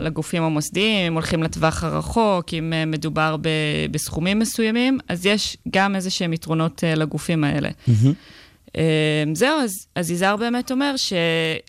לגופים המוסדיים, אם הולכים לטווח הרחוק, אם אה, מדובר ב- בסכומים מסוימים, אז יש גם איזה שהם יתרונות אה, לגופים האלה. מהמם. אה, זהו, אז, אז יזהר באמת אומר ש...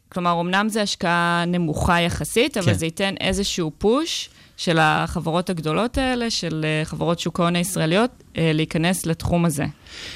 כלומר, אמנם זו השקעה נמוכה יחסית, אבל כן. זה ייתן איזשהו פוש של החברות הגדולות האלה, של אה, חברות שוק ההון הישראליות, אה, להיכנס לתחום הזה,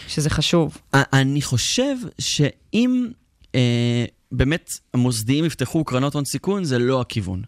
שזה חשוב. אני חושב שאם אה, באמת המוסדיים יפתחו קרנות הון סיכון, זה לא הכיוון.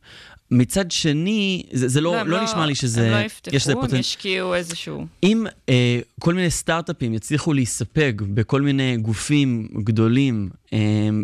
מצד שני, זה, זה לא, הם לא, נשמע לי שזה... הם לא יש יפתחו, הם פוטנ- ישקיעו איזשהו... אם אה, כל מיני סטארט-אפים יצליחו להיספג בכל מיני גופים גדולים אה,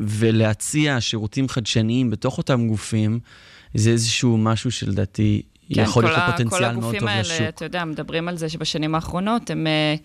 ולהציע שירותים חדשניים בתוך אותם גופים, זה איזשהו משהו שלדעתי יכול להיות כן, כל לו פוטנציאל מאוד כל טוב הגופים האלה, לשוק. אתה יודע, מדברים על זה שבשנים האחרונות הם אה,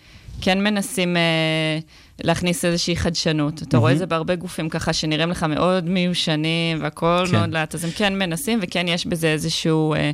כן מנסים אה, להכניס איזושהי חדשנות. אתה רואה את זה בהרבה גופים ככה שנראים לך מאוד מיושנים והכול כן. מאוד לאט, אז הם כן מנסים וכן יש בזה איזשהו, אה,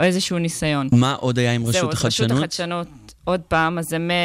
איזשהו ניסיון. מה עוד היה עם רשות זהו, החדשנות? רשות החדשנות, עוד פעם, אז הם, אה,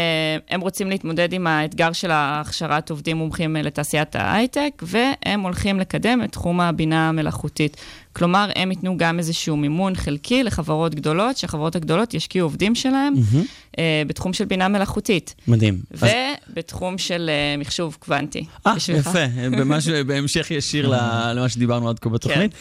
הם רוצים להתמודד עם האתגר של הכשרת עובדים מומחים אה, לתעשיית ההייטק, והם הולכים לקדם את תחום הבינה המלאכותית. כלומר, הם ייתנו גם איזשהו מימון חלקי לחברות גדולות, שהחברות הגדולות ישקיעו עובדים שלהם מהמם. אה, בתחום של בינה מלאכותית. מדהים. אז- ובתחום של אה, מחשוב קוונטי. אה. יפה, במשהו, בהמשך ישיר למה שדיברנו עד כה בתוכנית.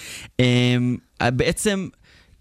אמ, בעצם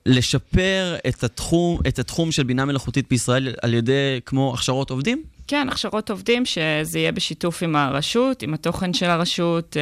לשפר את התחום, את התחום של בינה מלאכותית בישראל על ידי כמו הכשרות עובדים? כן, הכשרות עובדים, שזה יהיה בשיתוף עם הרשות, עם התוכן של הרשות.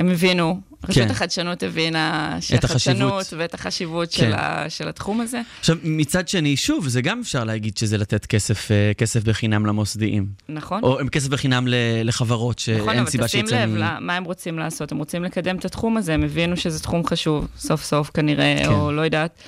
הם הבינו, רשות כן. החדשנות הבינה. שהחדשנות ואת החשיבות של, כן. ה, של התחום הזה. עכשיו, מצד שני, שוב, זה גם אפשר להגיד שזה לתת כסף, אה, כסף בחינם למוסדיים. נכון? או כסף בחינם לחברות, שאין נכון, אבל סיבה תשים שיצא לב מ- לה- מה הם רוצים לעשות. הם רוצים לקדם את התחום הזה, הם הבינו שזה תחום חשוב, סוף סוף כנראה, כן. או לא יודעת.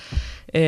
אה,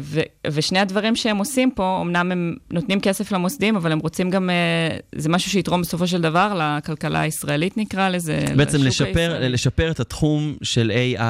ו- ושני הדברים שהם עושים פה, אמנם הם נותנים כסף למוסדים, אבל הם רוצים גם, אה, זה משהו שיתרום בסופו של דבר לכלכלה הישראלית, נקרא לזה. בעצם לשפר. לשפר את התחום של AI,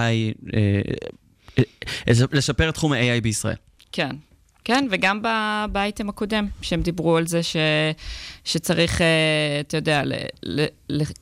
אה, לשפר את תחום ה-AI בישראל. כן. כן, וגם באייטם הקודם, שהם דיברו על זה ש, שצריך, אתה יודע, ל, ל,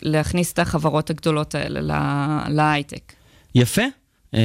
להכניס את החברות הגדולות האלה ל- להייטק, יפה, כן.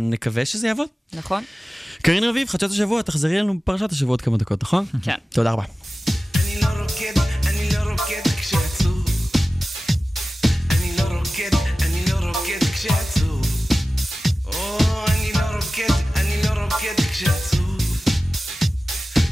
נקווה שזה יעבוד. נכון? קרין רביב, חדשות השבוע, תחזרי לנו בפרשת השבוע עוד כמה דקות, נכון? כן. תודה רבה. אני לא רוקד, אני לא רוקד כשעצוב. אני לא רוקד, אני לא רוקד כשעצוב. או, אני לא רוקד, אני לא רוקד כשעצוב.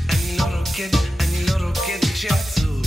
אני לא רוקד, אני לא רוקד כשעצוב.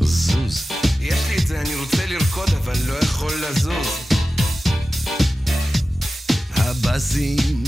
זוז. יש לי את זה, אני רוצה לרקוד, אבל לא יכול לזוז. הבזים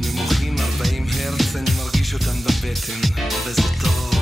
נמוכים 40 הרץ, אני מרגיש אותם בבטן, וזה טוב.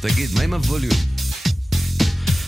תגיד, מה עם הווליום?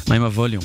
מה עם הווליום?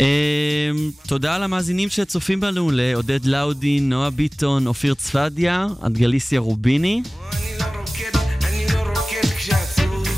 אה, תודה למאזינים שצופים בנו, לעודד לאודי, נועה ביטון, אופיר צפדיה, אדגליסיה רוביני, אני לא רוקד, אני לא רוקד כשעצוב.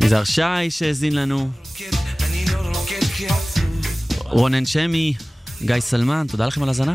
יזהר שי שהאזין לנו, רוקד, אני לא רוקד כשעצוב. רונן שמי, גיא סלמן, תודה לכם על ההאזנה.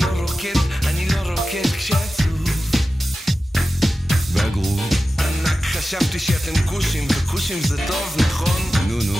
לא לא חשבתי שאתם כושים, וכושים זה טוב, נכון? נו נו.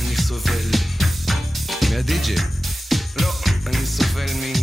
אני סובל. מהדי-ג'יי. לא, אני סובל ממדיטרניה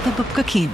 סטארט-אפ בפקקים.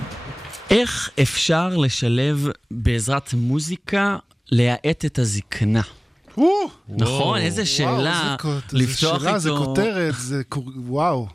איך אפשר לשלב בעזרת מוזיקה להאט את הזקנה? נכון, איזה שאלה לפתוח שאלה, זה איתו. כותרת, זה וואו.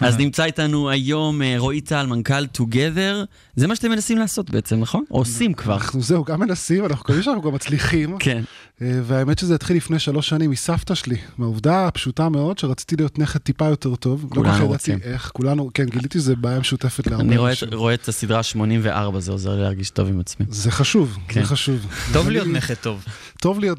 אז נמצא איתנו היום אה, רועי טל, מנכ"ל Together. זה מה שאתם מנסים לעשות בעצם, נכון? או עושים כבר. אנחנו זהו, גם מנסים, אנחנו מקווים שאנחנו גם מצליחים. כן. אה, והאמת שזה התחיל לפני שלוש שנים מסבתא שלי, מהעובדה הפשוטה מאוד שרציתי להיות נכד טיפה יותר טוב. לא כל כולנו רוצים. איך, כולנו, כן, גיליתי שזה בעיה משותפת להרבה אני רואה את- אנשים. רואה את הסדרה 84, זה עוזר לי להרגיש טוב עם עצמי. זה חשוב, כן. זה חשוב. טוב להיות נכד טוב. טוב להיות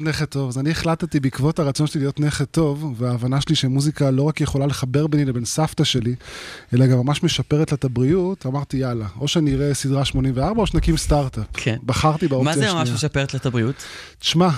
נכד טוב, אז אני החלטתי בעקבות הרצון שלי להיות נכד טוב, וההבנה שלי שמוזיקה לא רק יכולה לחבר ביני לבין סבתא שלי, אלא גם ממש משפרת לה את הבריאות, אמרתי יאללה, או שאני אראה סדרה 84 או שנקים סטארט-אפ. כן. בחרתי באופציה מה השנייה. זה ממש משפרת לה את הבריאות? תשמע,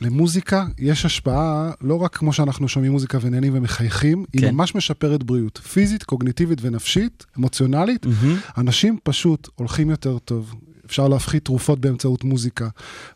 למוזיקה יש השפעה, לא רק כמו שאנחנו שומעים מוזיקה ונהנים ומחייכים, היא כן. ממש משפרת בריאות, פיזית, קוגניטיבית ונפשית, אמוציונלית. מהמם. אנשים פשוט הולכים יותר טוב. אפשר להפחית תרופות באמצעות מוזיקה.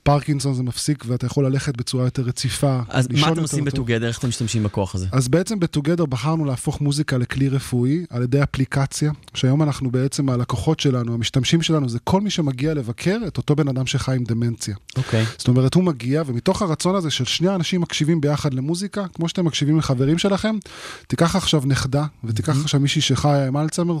פרקינסון זה מפסיק ואתה יכול ללכת בצורה יותר רציפה. אז מה אתם עושים. בטוגדר? איך אתם משתמשים בכוח הזה? אז בעצם בטוגדר בחרנו להפוך מוזיקה לכלי רפואי על ידי אפליקציה, שהיום אנחנו בעצם, הלקוחות שלנו, המשתמשים שלנו, זה כל מי שמגיע לבקר את אותו בן אדם שחי עם דמנציה. אוקיי. זאת אומרת, הוא מגיע, ומתוך הרצון הזה של שני אנשים מקשיבים ביחד למוזיקה, כמו שאתם מקשיבים לחברים שלכם, תיקח עכשיו נכדה, ותיקח עכשיו מישהי שחיה עם אלצהיימר,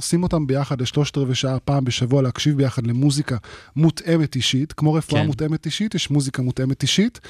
שים אותם ביחד לשלושת רבעי שעה פעם בשבוע להקשיב ביחד למוזיקה מותאמת אישית, כמו רפואה כן. מותאמת אישית, יש מוזיקה מותאמת אישית,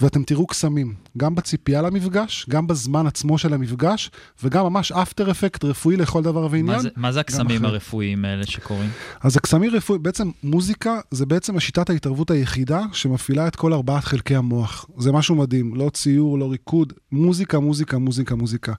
ואתם תראו קסמים, גם בציפייה למפגש, גם בזמן עצמו של המפגש, וגם ממש אפטר אפקט רפואי לכל דבר ועניין. מה זה- מה זה הקסמים. הרפואיים האלה שקורים? אז הקסמים רפואי, בעצם מוזיקה זה בעצם השיטת ההתערבות היחידה שמפעילה את כל ארבעת חלקי המוח. זה משהו מדהים, לא ציור, לא ריקוד, מוזיקה, מוזיקה, מוזיקה, מוזיקה.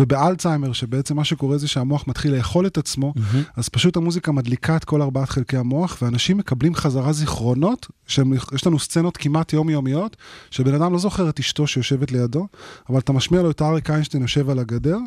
ובאלצהיימר, שבעצם מה שקורה זה שהמוח מתחיל לאכול את עצמו, אז פשוט המוזיקה מדליקה את כל ארבעת חלקי המוח, ואנשים מקבלים חזרה זיכרונות, שיש לנו סצנות כמעט יומיומיות, שבן אדם לא זוכר את אשתו שיושבת לידו, אבל אתה משמיע לו את אריק איינשטיין יושב על הגדר,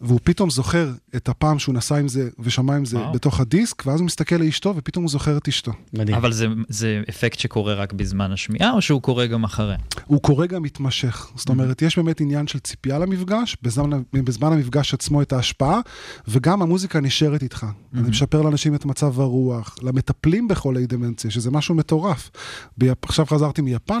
והוא פתאום זוכר את הפעם שהוא נסע עם זה ושמע עם זה וואו. בתוך הדיסק, ואז הוא מסתכל לאשתו ופתאום הוא זוכר את אשתו. מדהים. אבל זה, זה אפקט שקורה רק בזמן השמיעה, או שהוא קורה גם אחרי? הוא קורה גם מתמשך. זאת אומרת, יש באמת עניין של ציפייה למפגש, בזמן, בזמן המפגש עצמו את ההשפעה, וגם המוזיקה נשארת איתך. אני משפר לאנשים את מצב הרוח, למטפלים בחולי דמנציה, שזה משהו מטורף. ביפ... עכשיו חזרתי מיפן,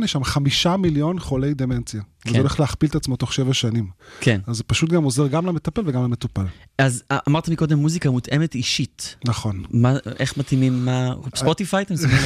יש שם חמישה מיליון חולי דמנציה. כן. וזה הולך להכפיל את עצמו תוך שבע שנים. כן. אז זה פשוט גם עוזר גם למטפל וגם למטופל. אז אה, אמרת מקודם מוזיקה מותאמת אישית. נכון. מה, איך מתאימים, מה, ספוטיפיי אתם שמים?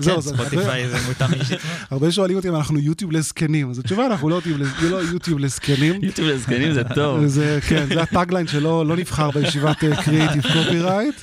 זהו, כן, זה- ספוטיפיי זה מותאם אישית. הרבה שואלים אותי אם אנחנו יוטיוב לזקנים, אז התשובה, אנחנו לא יוטיוב לא לזקנים. יוטיוב לזקנים זה טוב. זה, כן, זה הטאגליין שלא לא נבחר בישיבת קריאיטיב קופירייט,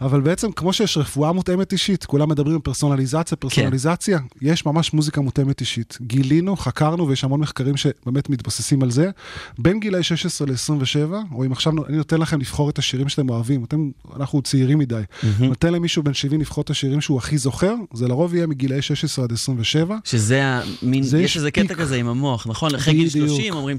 אבל בעצם כמו שיש רפואה מותאמת אישית, כולם מדברים על פרסונליזציה, פרסונליזציה, יש ממש מוזיקה מותאמת אישית. גילינו, חקרנו, ויש המון מחקרים שבאמת מתבססים על זה. בין גילאי 16 ל-27, או אם עכשיו אני נותן לכם לבחור את השירים שאתם אוהבים, אתם, אנחנו צעירים מדי, נותן למישהו בן 70 לבחור את השירים שהוא הכי זוכר, זה לרוב יהיה מגילאי 16 עד 27. שזה המין, יש יש איזה קטע פיק. כזה עם המוח, נכון? אחרי גיל בדיוק. 30 אומרים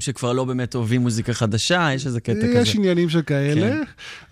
שכבר לא באמת אוהבים מוזיקה חדשה, יש איזה קטע יש כזה. עניינים שכאלה, כן.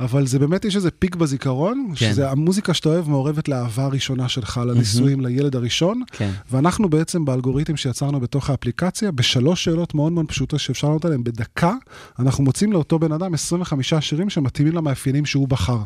אבל זה באמת, יש איזה פיק בזיכרון, כן. שזה המוזיקה שאתה אוהב מעורבת לאהבה הראשונה שלך, לנישואים, לילד הראשון, כן. ואנחנו בעצם באלגוריתם שיצרנו בתוך האפליקציה, בשלוש שאלות מאוד מאוד פשוטות שאפשר לענות עליהן בדקה, אנחנו מוצאים לאותו בן אדם 25 שירים שמתאימים למאפיינים שהוא בחר.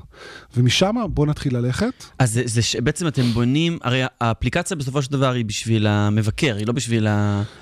ומשם בוא נתחיל ללכת. אז זה, זה שבעצם אתם בונים, הרי האפליקציה בסופו של דבר היא בשביל המבקר, היא לא בשביל.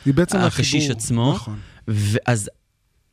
היא בעצם הקשיש החיבור. עצמו. נכון. ואז,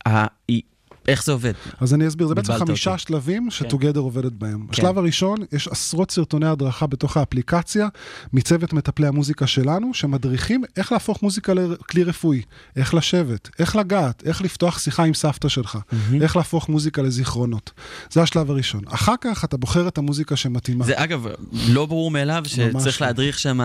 ה... היא... איך זה עובד? אז אני אסביר, זה בעצם חמישה אותי. שלבים שטוגדר עובדת בהם. כן. השלב הראשון, יש עשרות סרטוני הדרכה בתוך האפליקציה, מצוות מטפלי המוזיקה שלנו, שמדריכים איך להפוך מוזיקה לכלי רפואי, איך לשבת, איך לגעת, איך לפתוח שיחה עם סבתא שלך, איך להפוך מוזיקה לזיכרונות. זה השלב הראשון. אחר כך אתה בוחר את המוזיקה שמתאימה. זה אגב, לא ברור מאליו שצריך לא. להדריך שם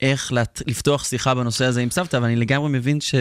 איך. לפתוח שיחה בנושא הזה עם סבתא, אבל אני לגמרי מבין ש...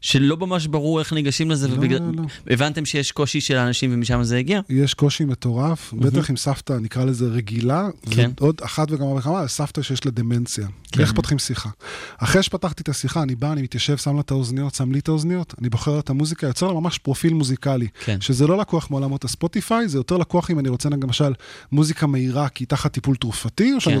שלא ממש ברור איך ניגשים לזה, לא, ובגלל... לא, לא. הבנתם שיש קושי של האנשים ומשם זה הגיע? יש קושי מטורף, בטח עם סבתא, נקרא לזה רגילה, כן. ועוד אחת וכמה וכמה, סבתא שיש לה דמנציה. כן. איך פותחים שיחה? אחרי שפתחתי את השיחה, אני בא, אני מתיישב, שם לה את האוזניות, שם לי את האוזניות, אני בוחר את המוזיקה, יוצר לה ממש פרופיל מוזיקלי. כן. שזה לא לקוח מעולמות הספוטיפיי, זה יותר לקוח אם אני רוצה למשל מוזיקה מהירה, כי היא תחת טיפול תרופתי, או שאני כן.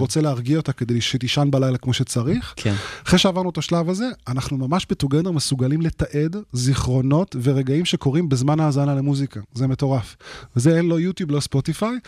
רוצה להרגיע אותה כדי שתישן בלילה כמו שצריך. כן. אחרי שעברנו את השלב הזה, אנחנו ממש בטוגדר מסוגלים לתעד זיכרונות ורגעים שקורים בזמן ההאזנה למוזיקה. זה מטורף. וזה אין לא יוטיוב, לא ספוטיפיי,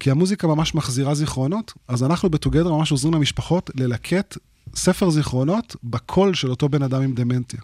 כי המוזיקה ממש מחזירה זיכרונות, אז אנחנו בטוגדר ממש עוזרים למשפחות ללקט ספר זיכרונות בקול של אותו בן אדם עם דמנטיה.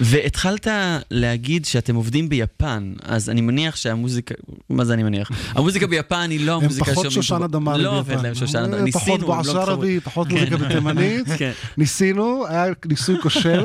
והתחלת להגיד שאתם עובדים ביפן, אז אני מניח שהמוזיקה, מה זה אני מניח? המוזיקה ביפן היא לא הם המוזיקה פחות שעובדים שושנה ב- דמארי לא עובד להם שושנה דמארי, פחות ניסינו, הם בועז לא התחברו. ערבי, פחות מוזיקה בתימנית. כן. ניסינו, היה ניסוי כושל,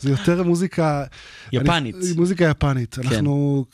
זה יותר מוזיקה... יפנית. מוזיקה יפנית. כן. אנחנו,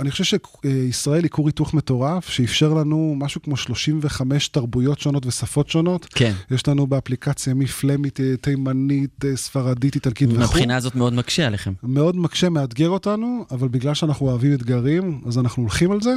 אני חושב שישראל היא כור היתוך מטורף, שאפשר לנו משהו כמו 35 תרבויות שונות ושפות שונות. כן. יש לנו באפליקציה מפלמית, אה, תימנית, אה, ספרדית, איטלקית וכו'. מהבחינה הזאת מאוד מאוד מקשה עליכם. מאוד מקשה, מאתגר אותנו, אבל בגלל שאנחנו אוהבים אתגרים, אז אנחנו הולכים על זה.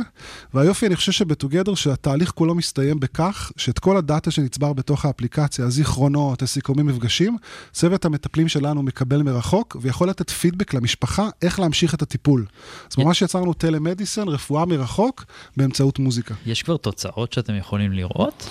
והיופי, אני חושב שבטוגדר, שהתהליך כולו מסתיים בכך, שאת כל הדאטה שנצבר בתוך האפליקציה, הזיכרונות, הסיכומים, מפגשים, צוות המטפלים שלנו מקבל מרחוק, ויכול לתת פידבק למשפחה איך להמשיך את הטיפול. אז ממש יצרנו טלמדיסן, רפואה מרחוק, באמצעות מוזיקה. יש כבר תוצאות שאתם יכולים לראות?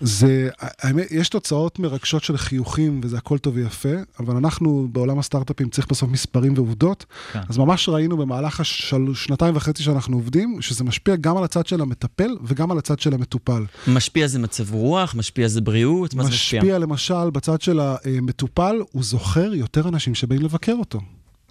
זה, האמת, יש תוצאות מרגשות של חיוכים, וזה הכל טוב ויפה, אבל אנחנו בעולם הסטארט-אפים צריך בסוף מספרים ועובדות. כן. אז ממש ראינו במהלך השנתיים וחצי שאנחנו עובדים, שזה משפיע גם על הצד של המטפל וגם על הצד של המטופל. משפיע זה מצב רוח, משפיע זה בריאות, מה זה משפיע? משפיע למשל בצד של המטופל, הוא זוכר יותר אנשים שבאים לבקר אותו.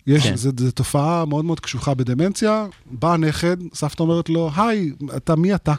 יש, כן. כן. זו תופעה מאוד מאוד קשוחה בדמנציה, בא הנכד, סבתא אומרת לו, היי, אתה, מי אתה?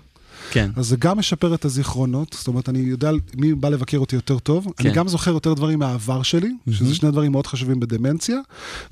כן. אז זה גם משפר את הזיכרונות, זאת אומרת, אני יודע מי בא לבקר אותי יותר טוב, כן. אני גם זוכר יותר דברים מהעבר שלי, שזה שני דברים מאוד חשובים בדמנציה,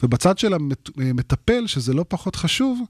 ובצד של המטפל, שזה לא פחות חשוב,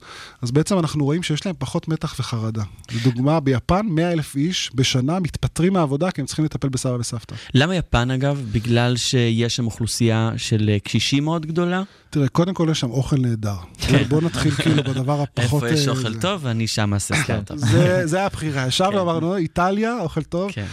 אז בעצם אנחנו רואים שיש להם פחות מתח וחרדה. לדוגמה, ביפן, 100 אלף איש בשנה מתפטרים מהעבודה כי הם צריכים לטפל בסבא וסבתא. למה יפן אגב? בגלל שיש שם אוכלוסייה של אה, קשישים מאוד גדולה? תראה, קודם כל יש שם אוכל נהדר. בואו נתחיל כאילו בדבר הפחות... איפה יש אה, אוכל. טוב, אני שם אעשה סטארט-אפ. זה, הבחירה, ישבנו, אמרנו, איטליה, אוכל טוב. כן.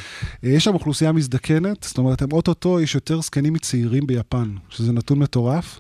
אה, יש שם אוכלוסייה מזדקנת, זאת אומרת, הם אוטוטו, יש יותר זקנים מצעירים ביפן, שזה נתון מטורף,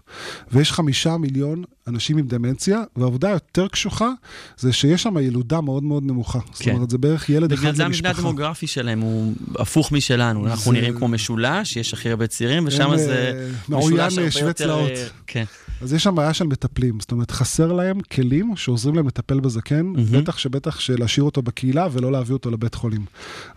ויש חמישה מיליון אנשים עם דמנציה, והעובדה היותר קשוחה, זה שיש שם ילודה מאוד מאוד נמוכה. זאת כן. אומרת, זה בערך ילד אחד בגלל זה המבנה למשפחה. הדמוגרפי שלהם הוא הפוך משלנו. אנחנו נראים כמו משולש, יש הכי הרבה צעירים, ושם זה אה, משולש הרבה שווה יותר... צלעות. אה, כן. אז יש שם בעיה של מטפלים, זאת אומרת, חסר להם כלים שעוזרים להם לטפל בזקן, בטח שבטח שלהשאיר אותו בקהילה ולא להביא אותו לבית חולים.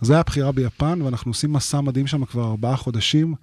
זו הייתה הבחירה ביפן, ואנחנו עושים מסע מדהים שם כבר ארבעה חודשים.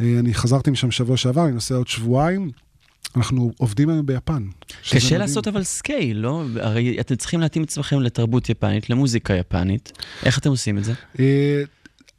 אה, אני חזרתי משם שבוע שעבר, אני נוסע עוד שבועיים. אנחנו עובדים היום ביפן. קשה מדהים. לעשות אבל scale, לא? הרי אתם צריכים להתאים את עצמכם לתרבות יפנית, למוזיקה יפנית. איך אתם עושים את זה?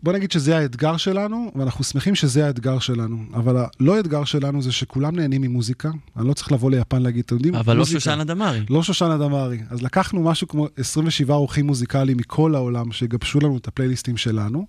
בוא נגיד שזה האתגר שלנו, ואנחנו שמחים שזה האתגר שלנו. אבל הלא אתגר שלנו זה שכולם נהנים ממוזיקה. אני לא צריך לבוא ליפן להגיד, אתם יודעים, אבל לא מוזיקה. שושנה דמארי. לא שושנה דמארי. אז לקחנו משהו כמו 27 אורחים מוזיקליים מכל העולם שיגבשו לנו את הפלייליסטים שלנו,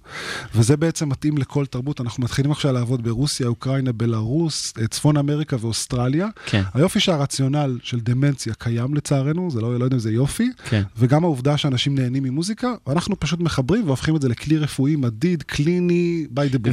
וזה בעצם מתאים לכל תרבות. אנחנו מתחילים עכשיו לעבוד ברוסיה, אוקראינה, בלרוס, אה, צפון אמריקה ואוסטרליה. כן. היופי שהרציונל של דמנציה קיים לצערנו, זה לא, לא יודע אם זה יופי, כן. וגם העובדה שאנשים נהנים ממוזיקה, ואנחנו פשוט מחברים והופכים את זה לכלי רפואי מדיד, קליני, by the book.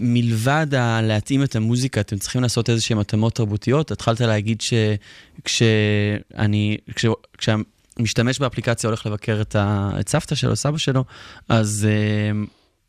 ומלבד ה- להתאים את המוזיקה, אתם צריכים לעשות איזשהן התאמות תרבותיות. התחלת להגיד שכשאני, כש, כשהמשתמש באפליקציה הולך לבקר את, ה, את סבתא שלו, סבא שלו, אז uh,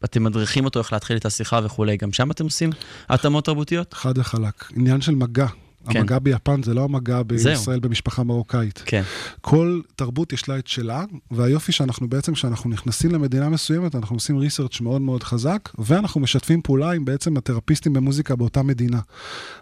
אתם מדריכים אותו איך להתחיל את השיחה וכולי. גם שם אתם עושים התאמות תרבותיות? חד וחלק. עניין של מגע. כן. המגע ביפן זה לא המגע זהו. בישראל במשפחה מרוקאית. כן. כל תרבות יש לה את שלה, והיופי שאנחנו בעצם, כשאנחנו נכנסים למדינה מסוימת, אנחנו עושים ריסרצ' מאוד מאוד חזק, ואנחנו משתפים פעולה עם בעצם התרפיסטים במוזיקה באותה מדינה.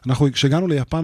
אנחנו, כשהגענו ליפן,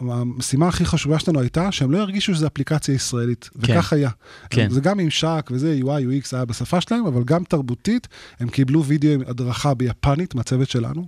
המשימה הכי חשובה שלנו הייתה שהם לא ירגישו שזו אפליקציה ישראלית, כן. וכך היה. כן. זה גם ממשק וזה, UI, UX היה בשפה שלהם, אבל גם תרבותית, הם קיבלו וידאו עם הדרכה ביפנית מהצוות שלנו,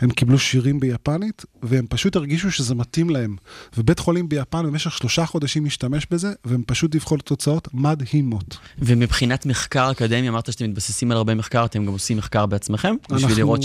הם קיבלו שירים ביפנית, והם פשוט הרגישו שזה מתאים להם. ובית חולים ביפן במשך שלושה חודשים משתמש בזה, והם פשוט דיווחו לתוצאות מדהימות. ומבחינת מחקר אקדמי, אמרת שאתם מתבססים על הרבה מחקר, אתם גם עושים מחקר בעצמכם? בשביל אנחנו- לראות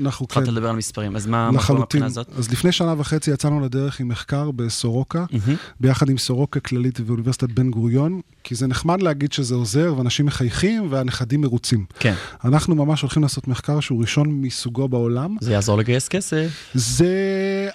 אנחנו שהתחלת כן. לדבר על מספרים. אז מה קורה. מהבחינה הזאת? אז לפני שנה וחצי יצאנו לדרך עם מחקר בסורוקה, מהמם. ביחד עם סורוקה כללית ואוניברסיטת בן גוריון, כי זה נחמד להגיד שזה עוזר, ואנשים מחייכים והנכדים מרוצים. כן. אנחנו ממש הולכים לעשות מחקר שהוא ראשון מסוגו בעולם. זה יעזור לגייס כסף. זה,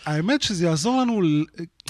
האמת שזה יעזור לנו ל-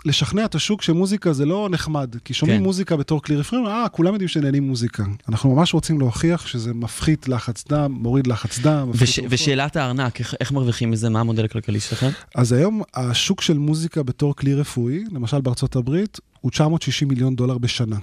לשכנע את השוק שמוזיקה זה לא נחמד, כי שומעים כן. מוזיקה בתור כלי רפואי, אה, כולם יודעים שנהנים מוזיקה. אנחנו ממש רוצים להוכיח שזה מפחית לחץ דם, מוריד לחץ דם. וש. ושאלת הארנק, איך, איך מרוויחים מזה? מה המודל הכלכלי שלכם? אז היום השוק של מוזיקה בתור כלי רפואי, למשל בארצות הברית, הוא 960 מיליון דולר בשנה.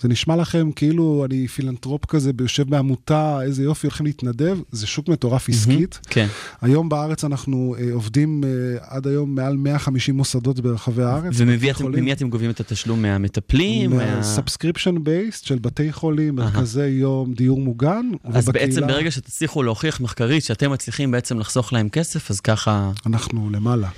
זה נשמע לכם כאילו אני פילנטרופ כזה, יושב בעמותה, איזה יופי, הולכים להתנדב, זה שוק מטורף עסקית. כן. היום בארץ אנחנו אה, עובדים אה, עד היום מעל 150 מוסדות ברחבי הארץ. וממי אתם, גובים את התשלום? מהמטפלים? מה... מה subscription based של בתי חולים, מרכזי יום, דיור מוגן, אז בעצם ברגע שתצליחו להוכיח מחקרית שאתם מצליחים בעצם לחסוך להם כסף, אז ככה... אנחנו למעלה.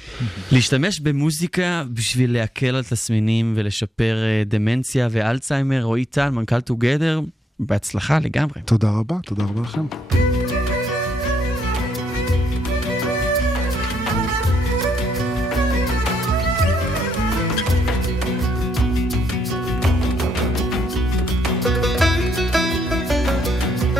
להשתמש במוזיקה בשביל להקל על תסמינים ולשפר אה, דמנציה ואלצהיימר, רועי טל, מנכ"ל טוגדר, בהצלחה לגמרי. תודה רבה, תודה רבה לכם.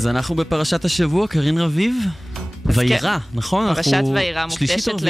אז אנחנו בפרשת השבוע, קרין רביב. ויירא, נכון? פרשת אנחנו ויירא מוקדשת ל...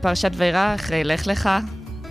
פרשת ויירא אחרי לך לך.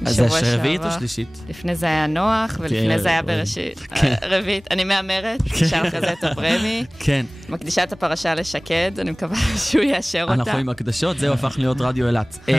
אז זה רביעית או. שלישית? לפני זה היה נוח, ולפני כן, זה היה אה, בראשית. כן. אה, רביעית, אני מהמרת, כן. נשאר אחרי זה את הברמי. כן. מקדישה את הפרשה לשקד, אני מקווה שהוא יאשר אותה. אנחנו עם הקדשות, זהו הפך להיות רדיו אילת.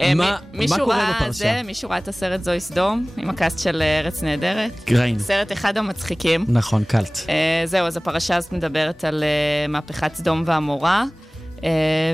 אה, מה קורה בפרשה? מישהו ראה את הסרט זוהי סדום, עם הקאסט של ארץ נהדרת? ראינו. סרט אחד המצחיקים. נכון, קלט. זהו, אז הפרשה הזאת מדברת על מהפכת סדום ועמורה,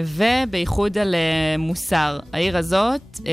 ובייחוד על אה, מוסר. העיר הזאת, אה,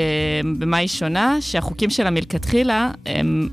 במה היא שונה? שהחוקים שלה מלכתחילה הם,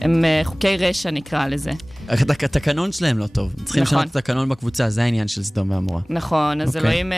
הם אה, חוקי רשע נקרא לזה. הת- התקנון שלהם לא טוב. צריכים נכון. לשנות את התקנון בקבוצה, זה העניין של סדום ועמורה. נכון, אז אוקיי. אלוהים אה,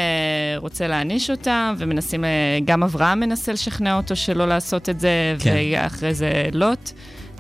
רוצה להעניש אותם, ומנסים, אה, גם אברהם מנסה לשכנע אותו שלא לעשות את זה, כן. ואחרי זה לוט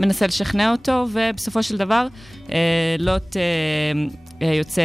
מנסה לשכנע אותו, ובסופו של דבר אה, לוט אה, יוצא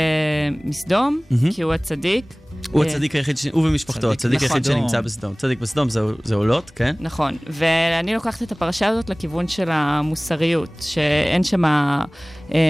מסדום, מהמם. כי הוא הצדיק. הוא אה, הצדיק היחיד, ש- הוא ומשפחתו, צדיק הצדיק היחיד בסדום. שנמצא בסדום. צדיק בסדום זה- זה עולות, כן? נכון, ואני לוקחת את הפרשה הזאת לכיוון של המוסריות, שאין שם אה,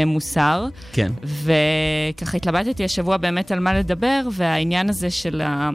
מוסר. כן. וככה התלבטתי השבוע באמת על מה לדבר, והעניין הזה של ה...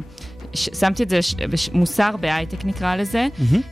ש... שמתי את זה, ש... בש... מוסר בהייטק נקרא לזה.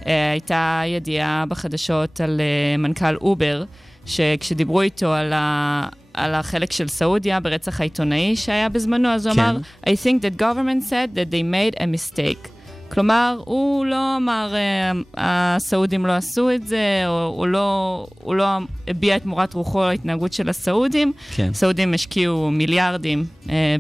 אה, הייתה ידיעה בחדשות על מנכ"ל אובר, שכשדיברו איתו על, ה... על החלק של סעודיה ברצח העיתונאי שהיה בזמנו, אז הוא כן. אמר, I think that government said that they made a mistake. כלומר, הוא לא אמר, אה, הסעודים לא עשו את זה, או הוא לא, הוא לא הביע את מורת רוחו על ההתנהגות של הסעודים. כן. סעודים השקיעו מיליארדים אה,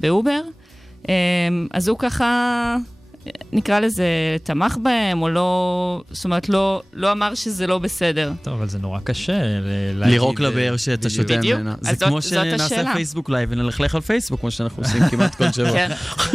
באובר, אה, אז הוא ככה, נקרא לזה, תמך בהם, או לא, זאת אומרת, לא, לא אמר שזה לא בסדר. טוב, אבל זה נורא קשה ל- להגיד... לירוק אה, לבאר שאתה בדיוק. שותה בדיוק. ממנה. אז זה כמו שנעשה. פייסבוק לייב ונלכלך על פייסבוק, כמו שאנחנו עושים כמעט כל שבוע. כן,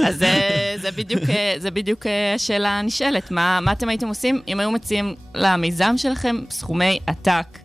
אז זה, זה, בדיוק, אה, זה בדיוק אה, השאלה הנשאלת. מה, מה אתם הייתם עושים אם היו מציעים למיזם שלכם סכומי עתק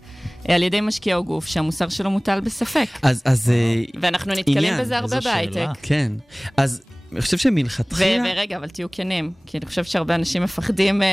אה, על ידי משקיע או גוף שהמוסר שלו מוטל בספק? אז, אז אה, ואנחנו נתקלים עניין, בזה הרבה. בהייטק. כן. אז אני חושב שמלכתחילה... ורגע, אבל תהיו כנים, כי אני חושבת שהרבה אנשים מפחדים אה,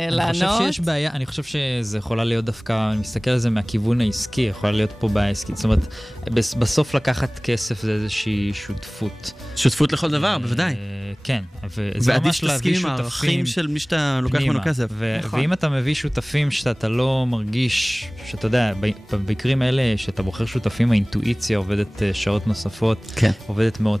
אני לענות. חושב שיש בעיה, אני חושב שזה יכולה להיות דווקא, אני מסתכל על זה מהכיוון העסקי, יכולה להיות פה בעיה עסקית. זאת אומרת, בס- בסוף לקחת כסף זה איזושהי שותפות. שותפות לכל דבר, בוודאי. אה, כן, וזה ועדיף ממש להביא שתסכים עם שותפים הערכים של מי שאתה לוקח. ממנו כסף. ו- נכון. ואם אתה מביא שותפים שאתה לא מרגיש, שאתה יודע, ב- במקרים האלה, שאתה בוחר שותפים, האינטואיציה עובדת אה, שעות נוספות, כן. עובדת מאוד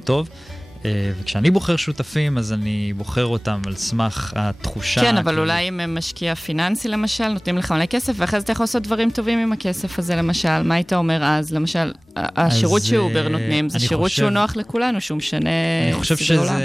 טוב. אה, וכשאני בוחר שותפים, אז אני בוחר אותם על סמך התחושה. כן, אבל כאילו- אולי אם הם משקיע פיננסי למשל, נותנים לך מלא כסף, ואחרי זה אתה יכול לעשות דברים טובים עם הכסף הזה למשל. מה היית אומר אז? למשל, השירות שאובר אה, נותנים, זה אני שירות חושב- שהוא נוח לכולנו, שהוא משנה אני חושב סדרי עולם. שזה,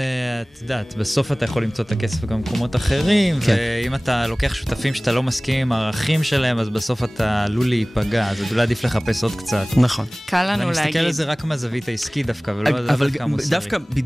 את יודעת, בסוף אתה יכול למצוא את הכסף גם במקומות אחרים, כן. ואם אתה לוקח שותפים שאתה לא מסכים עם הערכים שלהם, אז בסוף אתה עלול להיפגע, אז אולי עדיף לחפש עוד קצת. נכון. קל לנו ואני מסתכל להגיד. על זה רק מהזווית העסקית דווקא, ולא אבל דווקא המוסרית.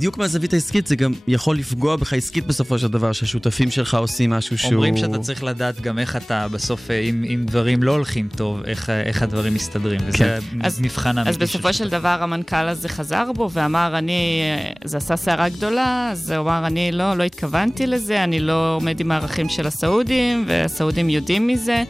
בדיוק מהזווית העסקית זה גם יכול לפגוע בך עסקית בסופו של דבר, שהשותפים שלך עושים משהו שהוא... אומרים שאתה צריך לדעת גם איך אתה בסוף, אה, אם, אם דברים לא הולכים טוב, איך, איך הדברים מסתדרים, וזה כן. אז- מבחן אמיתי אז בסופו של דבר המנכ"ל הזה חזר בו ואמר, אני, זה עשה סערה גדולה, אז הוא אמר, אני לא, לא התכוונתי לזה, אני לא עומד עם הערכים של הסעודים, והסעודים יודעים מזה, אה,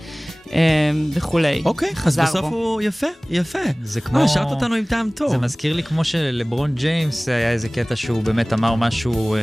וכולי. אוקיי, אז בסוף בו. הוא יפה, יפה. זה כמו... אה, השארת אותנו עם טעם טוב. זה מזכיר לי כמו שלברון ג'יימס היה איזה קטע שהוא באמת אמר משהו אה,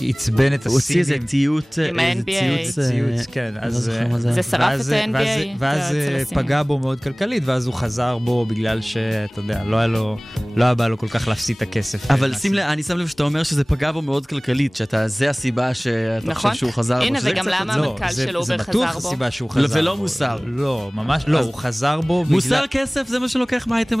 ועצבן את הוא הוציא איזה הסינים. ציוט, עם איזה ה-NBA. ציוץ... אה, ציוץ, כן, לא אה, מה זה. זה שרף את ה-NBA ואז- הסינים. פגע בו מאוד כלכלית, ואז הוא חזר בו בגלל שאתה יודע, לא היה לו, לא היה בא לו כל כך להפסיד את הכסף. אבל שים לב, אני שם לב שאתה אומר שזה פגע בו מאוד כלכלית, שאתה, זה הסיבה שאתה נכון. חושב שהוא חזר בו. הנה, שזה וגם למה לא, המנכ"ל זה- של אובר זה חזר בטוח בו? הסיבה שהוא לא, חזר בו. מוסר. לא, ממש לא, הוא חזר בו מוסר בגלל... כסף זה מה שלוקח מהאייטם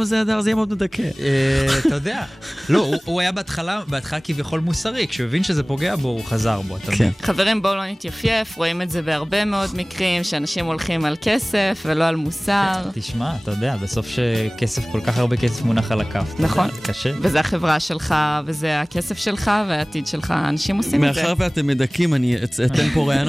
הזה, אדר, זה יהיה מאוד מדכא. אה, אתה יודע, לא, הוא- היה בהתחלה, בהתחלה כביכול מוסרי, כשהוא הבין שזה פוגע בו, הוא חזר בו, אתה כן. מבין? חברים, בואו לא נתייפייף, רואים את זה בהרבה מאוד מקרים, שאנשים הולכים על כסף ולא על מוסר. תשמע, אתה יודע, בסוף שכסף, כל כך הרבה כסף מונח על הכף. נכון. קשה. וזה החברה שלך, וזה הכסף שלך, והעתיד שלך, אנשים עושים את זה. מאחר ואתם מדכאים, אני אתן פה רעיון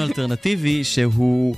אלטרנטיבי, שהוא...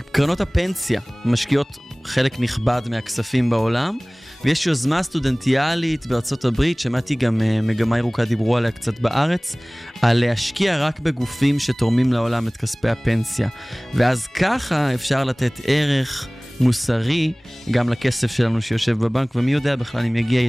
קרנות הפנסיה משקיעות חלק נכבד מהכספים בעולם, ויש יוזמה סטודנטיאלית בארצות הברית, שמעתי גם אה, מגמה ירוקה דיברו עליה קצת בארץ, על להשקיע רק בגופים שתורמים לעולם את כספי הפנסיה. ואז ככה אפשר לתת ערך מוסרי גם לכסף שלנו שיושב בבנק, ומי יודע בכלל אם יגיע,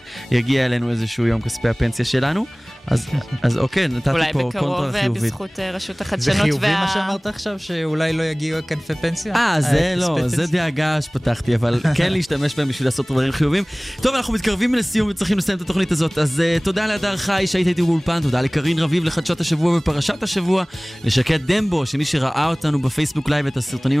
יגיע אלינו איזשהו יום כספי הפנסיה שלנו. אז, אז אוקיי, נתתי אולי פה בקרוב קונטרה אה, חיובית. בזכות אה, רשות זה החדשנות חיובי וה... מה שאמרת עכשיו, שאולי לא יגיעו כנפי פנסיה? אה, זה לא, כספי זה פנסיה? דאגה שפתחתי, אבל כן להשתמש בהם בשביל לעשות דברים חיובים. טוב, אנחנו מתקרבים לסיום וצריכים לסיים את התוכנית הזאת, אז uh, תודה להדר חי שהיית איתי באולפן, תודה לקרין רביב לחדשות השבוע ופרשת השבוע, לשקד דמבו, שמי שראה אותנו בפייסבוק לייב את הסרטונים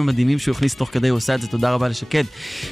המדהימים שהוא הכניס תוך כדי, הוא עושה את זה, תודה רבה לשקד.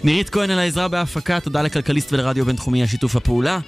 נירית כהן על העזרה בהפקה, תודה לכלכליסט ולרדיו בינתחומי על שיתוף הפעולה.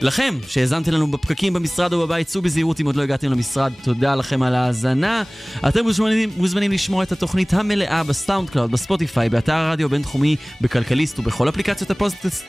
לכם, שהאזנתם לנו בפקקים במשרד או בבית, צאו בזהירות אם עוד לא הגעתם למשרד, תודה לכם על ההאזנה. אתם מוזמנים, מוזמנים לשמוע את התוכנית המלאה בסאונד קלאוד, בספוטיפיי, באתר הרדיו הבינתחומי, בכלכליסט ובכל אפליקציות הפוסטס...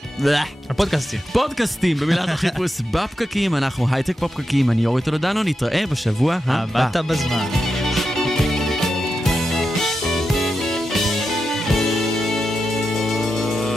הפודקאסטים. פודקאסטים, במילת החיפוש בפקקים, אנחנו הייטק בפקקים, אני אורי טולדנו, נתראה בשבוע הבא. עבדת בזמן.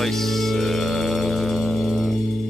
Nice.